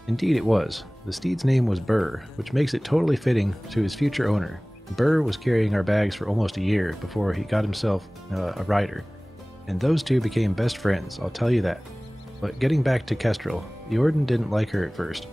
Indeed, it was. The steed's name was Burr, which makes it totally fitting to his future owner. Burr was carrying our bags for almost a year before he got himself uh, a rider, and those two became best friends, I'll tell you that. But getting back to Kestrel, Eordan didn't like her at first.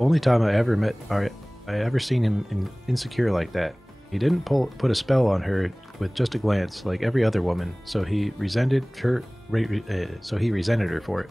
Only time I ever met, I, I ever seen him in, insecure like that. He didn't pull, put a spell on her with just a glance, like every other woman. So he resented her, uh, so he resented her for it.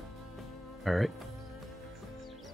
All right.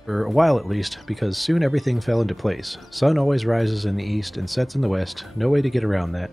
For a while at least, because soon everything fell into place. Sun always rises in the east and sets in the west. No way to get around that.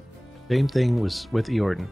Same thing was with Eordan.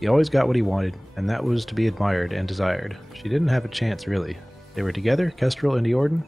He always got what he wanted, and that was to be admired and desired. She didn't have a chance, really. They were together, Kestrel and Eordan?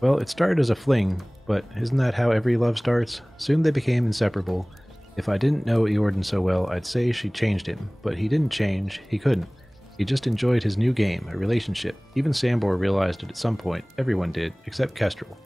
Well, it started as a fling, but isn't that how every love starts? Soon they became inseparable. If I didn't know Eordan so well, I'd say she changed him, but he didn't change, he couldn't. He just enjoyed his new game, a relationship. Even Sambor realized it at some point. Everyone did, except Kestrel.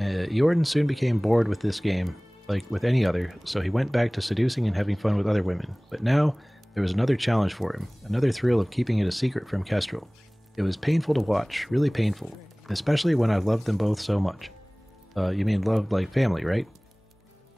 Uh, Eordan soon became bored with this game, like with any other, so he went back to seducing and having fun with other women. But now, there was another challenge for him, another thrill of keeping it a secret from Kestrel. It was painful to watch, really painful, especially when I loved them both so much. Uh, you mean loved like family, right?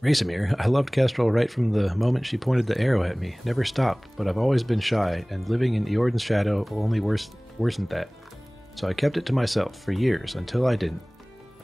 Racimir, I loved Kestrel right from the moment she pointed the arrow at me. Never stopped, but I've always been shy, and living in Eordan's shadow only worse, worsened that. So I kept it to myself for years until I didn't.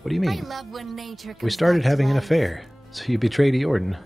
What do you mean? I love when nature We started having an affair. So you betrayed Eordan.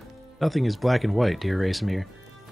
Nothing is black and white, dear Racimir.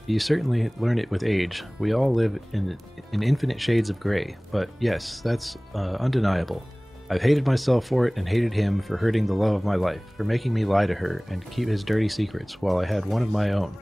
You certainly learn it with age. We all live in, in infinite shades of gray. But yes, that's uh, undeniable. I've hated myself for it and hated him for hurting the love of my life, for making me lie to her and keep his dirty secrets while I had one of my own.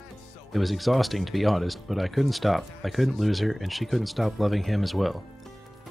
It was exhausting, to be honest, but I couldn't stop. I couldn't lose her, and she couldn't stop loving him as well.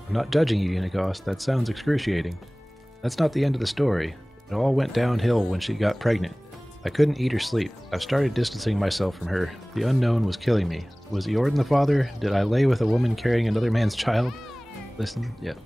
I'm not judging you, Uniegost. That sounds excruciating. That's not the end of the story. It all went downhill when she got pregnant. I couldn't eat or sleep. I've started distancing myself from her. The unknown was killing me. Was Eordan the father? Did I lay with a woman carrying another man's child? Listen, yep.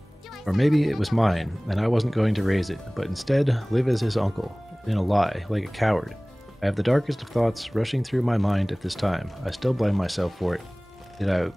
Or maybe it was mine, and I wasn't going to raise it, but instead live as his uncle, in a lie, like a coward. I have the darkest of thoughts rushing through my mind at this time. I still blame myself for it. Did I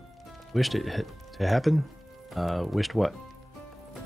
wished it to happen? Uh, wished what?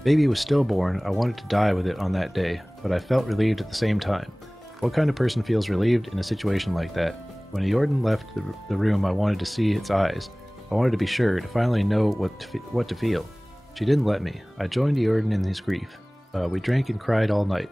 Baby was stillborn. I wanted to die with it on that day, but I felt relieved at the same time. What kind of person feels relieved in a situation like that? When Eordan left the, the room, I wanted to see its eyes. I wanted to be sure, to finally know what to, what to feel. She didn't let me. I joined Eordan in his grief. Uh, we drank and cried all night.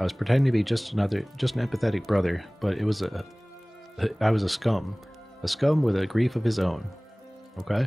I was pretending to be just another, just an empathetic brother, but it was a, I was a scum, a scum with a grief of his own. Okay.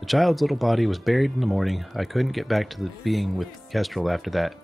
The child's little body was buried in the morning. I couldn't get back to the being with Kestrel after that,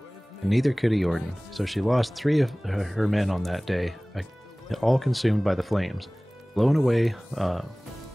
and neither could Eordan. So she lost three of her men on that day, all consumed by the flames, blown away uh,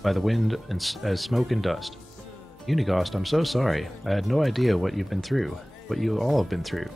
by the wind and as smoke and dust. Uniegost, I'm so sorry. I had no idea what you've been through, what you all have been through.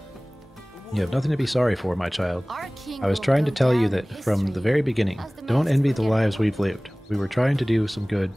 You have nothing to be sorry for, my child. I was trying to tell you that from the very beginning. Don't envy the lives we've lived. We were trying to do some good,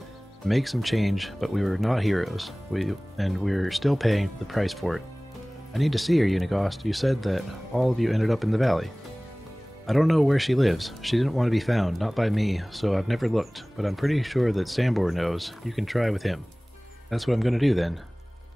make some change, but we were not heroes. We and we're still paying the price for it. I need to see her, Uniegost. You said that all of you ended up in the valley. I don't know where she lives. She didn't want to be found, not by me, so I've never looked, but I'm pretty sure that Sambor knows. You can try with him. That's what I'm going to do then.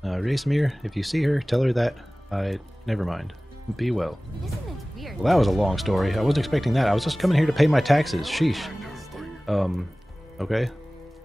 Uh, Racimir, if you see her, tell her that. I. Never mind. Be well. Isn't it weird? Well, that was a long story. I wasn't expecting that. I was just coming here to pay my taxes. Sheesh. Um, okay.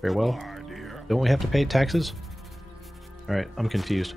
Very well. Don't we have to pay taxes? Alright, I'm confused.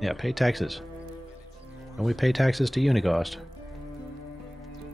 Yeah, pay taxes. Don't we pay taxes to Uniegost?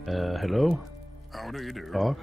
Uh, hello? How do you do? Talk?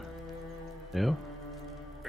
No?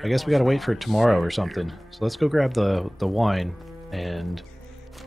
I guess we gotta wait for tomorrow or something. So let's go grab the, the wine and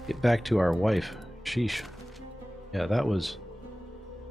get back to our wife. Sheesh. Yeah, that was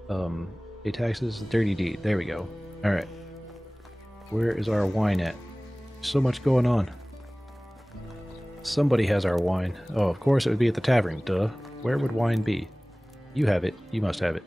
um taxes, dirty deed. There we go. Alright. Where is our wine at? So much going on. Somebody has our wine. Oh, of course it would be at the tavern, duh. Where would wine be? You have it. You must have it.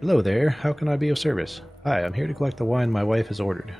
Hello there. How can I be of service? Hi, I'm here to collect the wine my wife has ordered.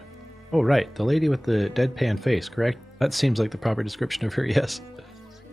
Oh, right. The lady with the deadpan face, correct? That seems like the proper description of her, yes.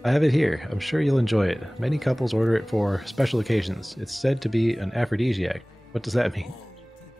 I have it here. I'm sure you'll enjoy it. Many couples order it for special occasions. It's said to be an aphrodisiac. What does that mean?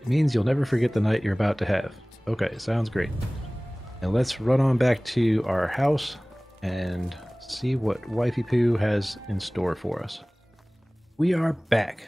It means you'll never forget the night you're about to have. Okay, sounds great. Now let's run on back to our house and see what Wifey Poo has in store for us. We are back.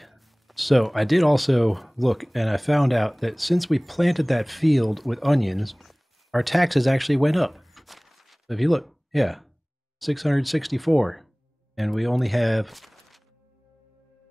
So I did also look and I found out that since we planted that field with onions, our taxes actually went up. So if you look, yeah, 664 and we only have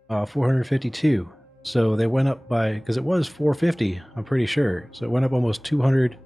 uh, 452. So they went up by because it was 450, I'm pretty sure. So it went up almost 200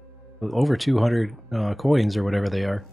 over 200 uh, coins or whatever they are.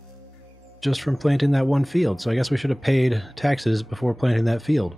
just from planting that one field. So I guess we should have paid taxes before planting that field.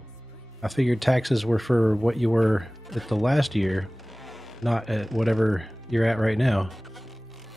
I figured taxes were for what you were at the last year, not at whatever you're at right now.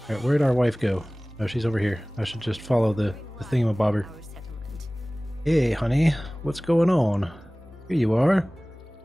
All right, where'd our wife go? Oh, she's over here. I should just follow the, the thingamabobber. Hey, honey, what's going on? Here you are.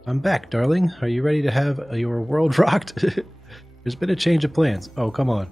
I'm back, darling. Are you ready to have your world rocked? There's been a change of plans. Oh, come on.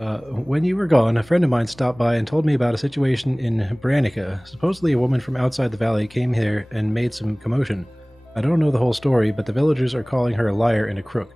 Uh, when you were gone, a friend of mine stopped by and told me about a situation in Branica. Supposedly, a woman from outside the valley came here and made some commotion. I don't know the whole story, but the villagers are calling her a liar and a crook.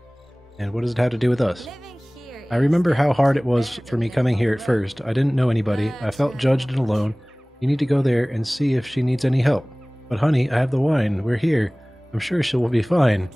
And what does it have to do with us? I remember how hard it was for me coming here at first. I didn't know anybody. I felt judged and alone. You need to go there and see if she needs any help. But honey, I have the wine. We're here. I'm sure she will be fine.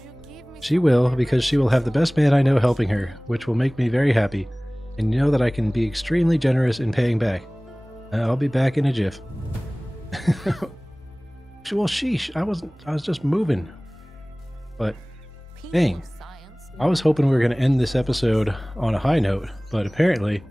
She will, because she will have the best man I know helping her, which will make me very happy. And you know that I can be extremely generous in paying back. Uh, I'll be back in a jiff. well, sheesh, I wasn't. I was just moving. But dang. I was hoping we were going to end this episode on a high note, but apparently,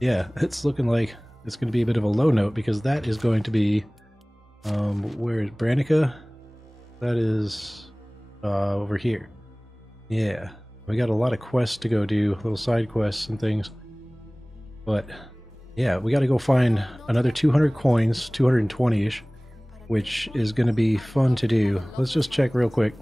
yeah, it's looking like it's going to be a bit of a low note because that is going to be, um, where is Branica? That is, uh, over here. Yeah, we got a lot of quests to go do, little side quests and things. But, yeah, we got to go find another 200 coins, 220-ish, which is going to be fun to do. Let's just check real quick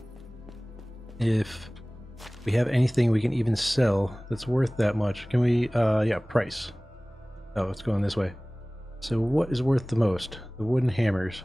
if we have anything we can even sell that's worth that much. Can we, uh, yeah, price. Oh, it's going this way. So what is worth the most? The wooden hammers.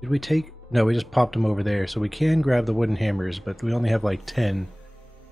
Did we take, no, we just popped them over there. So we can grab the wooden hammers, but we only have like 10.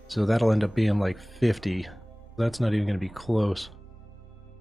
So that'll end up being like 50. That's not even going to be close.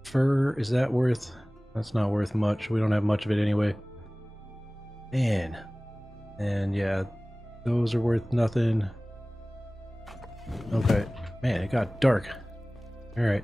Fur, is that worth? That's not worth much. We don't have much of it anyway. Man. And yeah, those are worth nothing. Okay. Man, it got dark. Alright.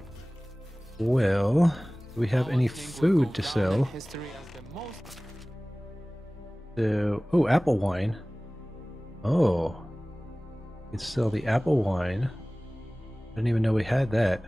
Well, do we have any food to sell? So, oh, apple wine. Oh. We could sell the apple wine. I didn't even know we had that.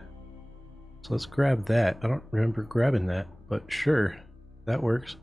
So let's grab that. I don't remember grabbing that, but sure. That works.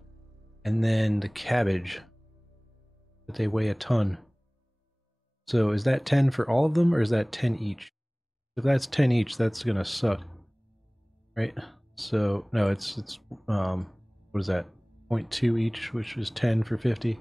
And then the cabbage. But they weigh a ton. So is that 10 for all of them, or is that 10 each? If that's 10 each, that's gonna suck. Right? So, no, it's, it's, um, what is that? 0.2 each, which is 10 for 50.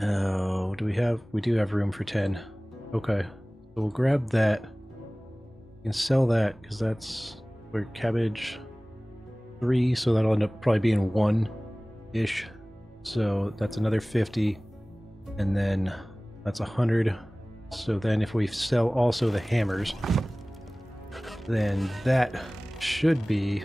Oh, do we have, we do have room for 10. Okay, so we'll grab that. Can sell that, because that's, where cabbage 3, so that'll end up probably being 1-ish. So that's another 50, and then that's 100. So then if we sell also the hammers, then that should be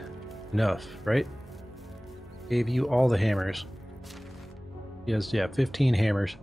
enough, right? Gave you all the hammers. Yes, yeah, 15 hammers.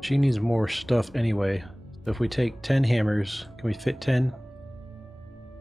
She needs more stuff anyway. So if we take 10 hammers, can we fit 10?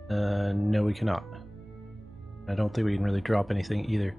Uh, no, we cannot. I don't think we can really drop anything either.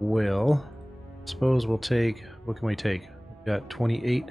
Well, I suppose we'll take, what can we take? We've got 28,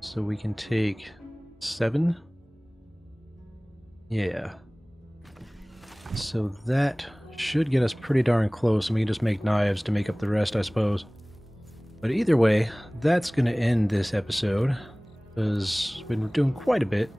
so we can take 7. Yeah. So that should get us pretty darn close, and we can just make knives to make up the rest, I suppose. But either way, that's going to end this episode, because we've been doing quite a bit.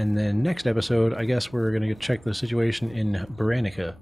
And then next episode, I guess we're going to check the situation in Baranica.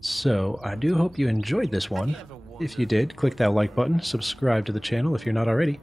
So, I do hope you enjoyed this one. If you did, click that like button, subscribe to the channel if you're not already.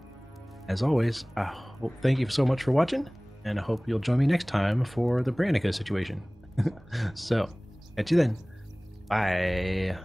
As always, I hope, thank you so much for watching, and I hope you'll join me next time for the Branica situation. so, catch you then. Bye.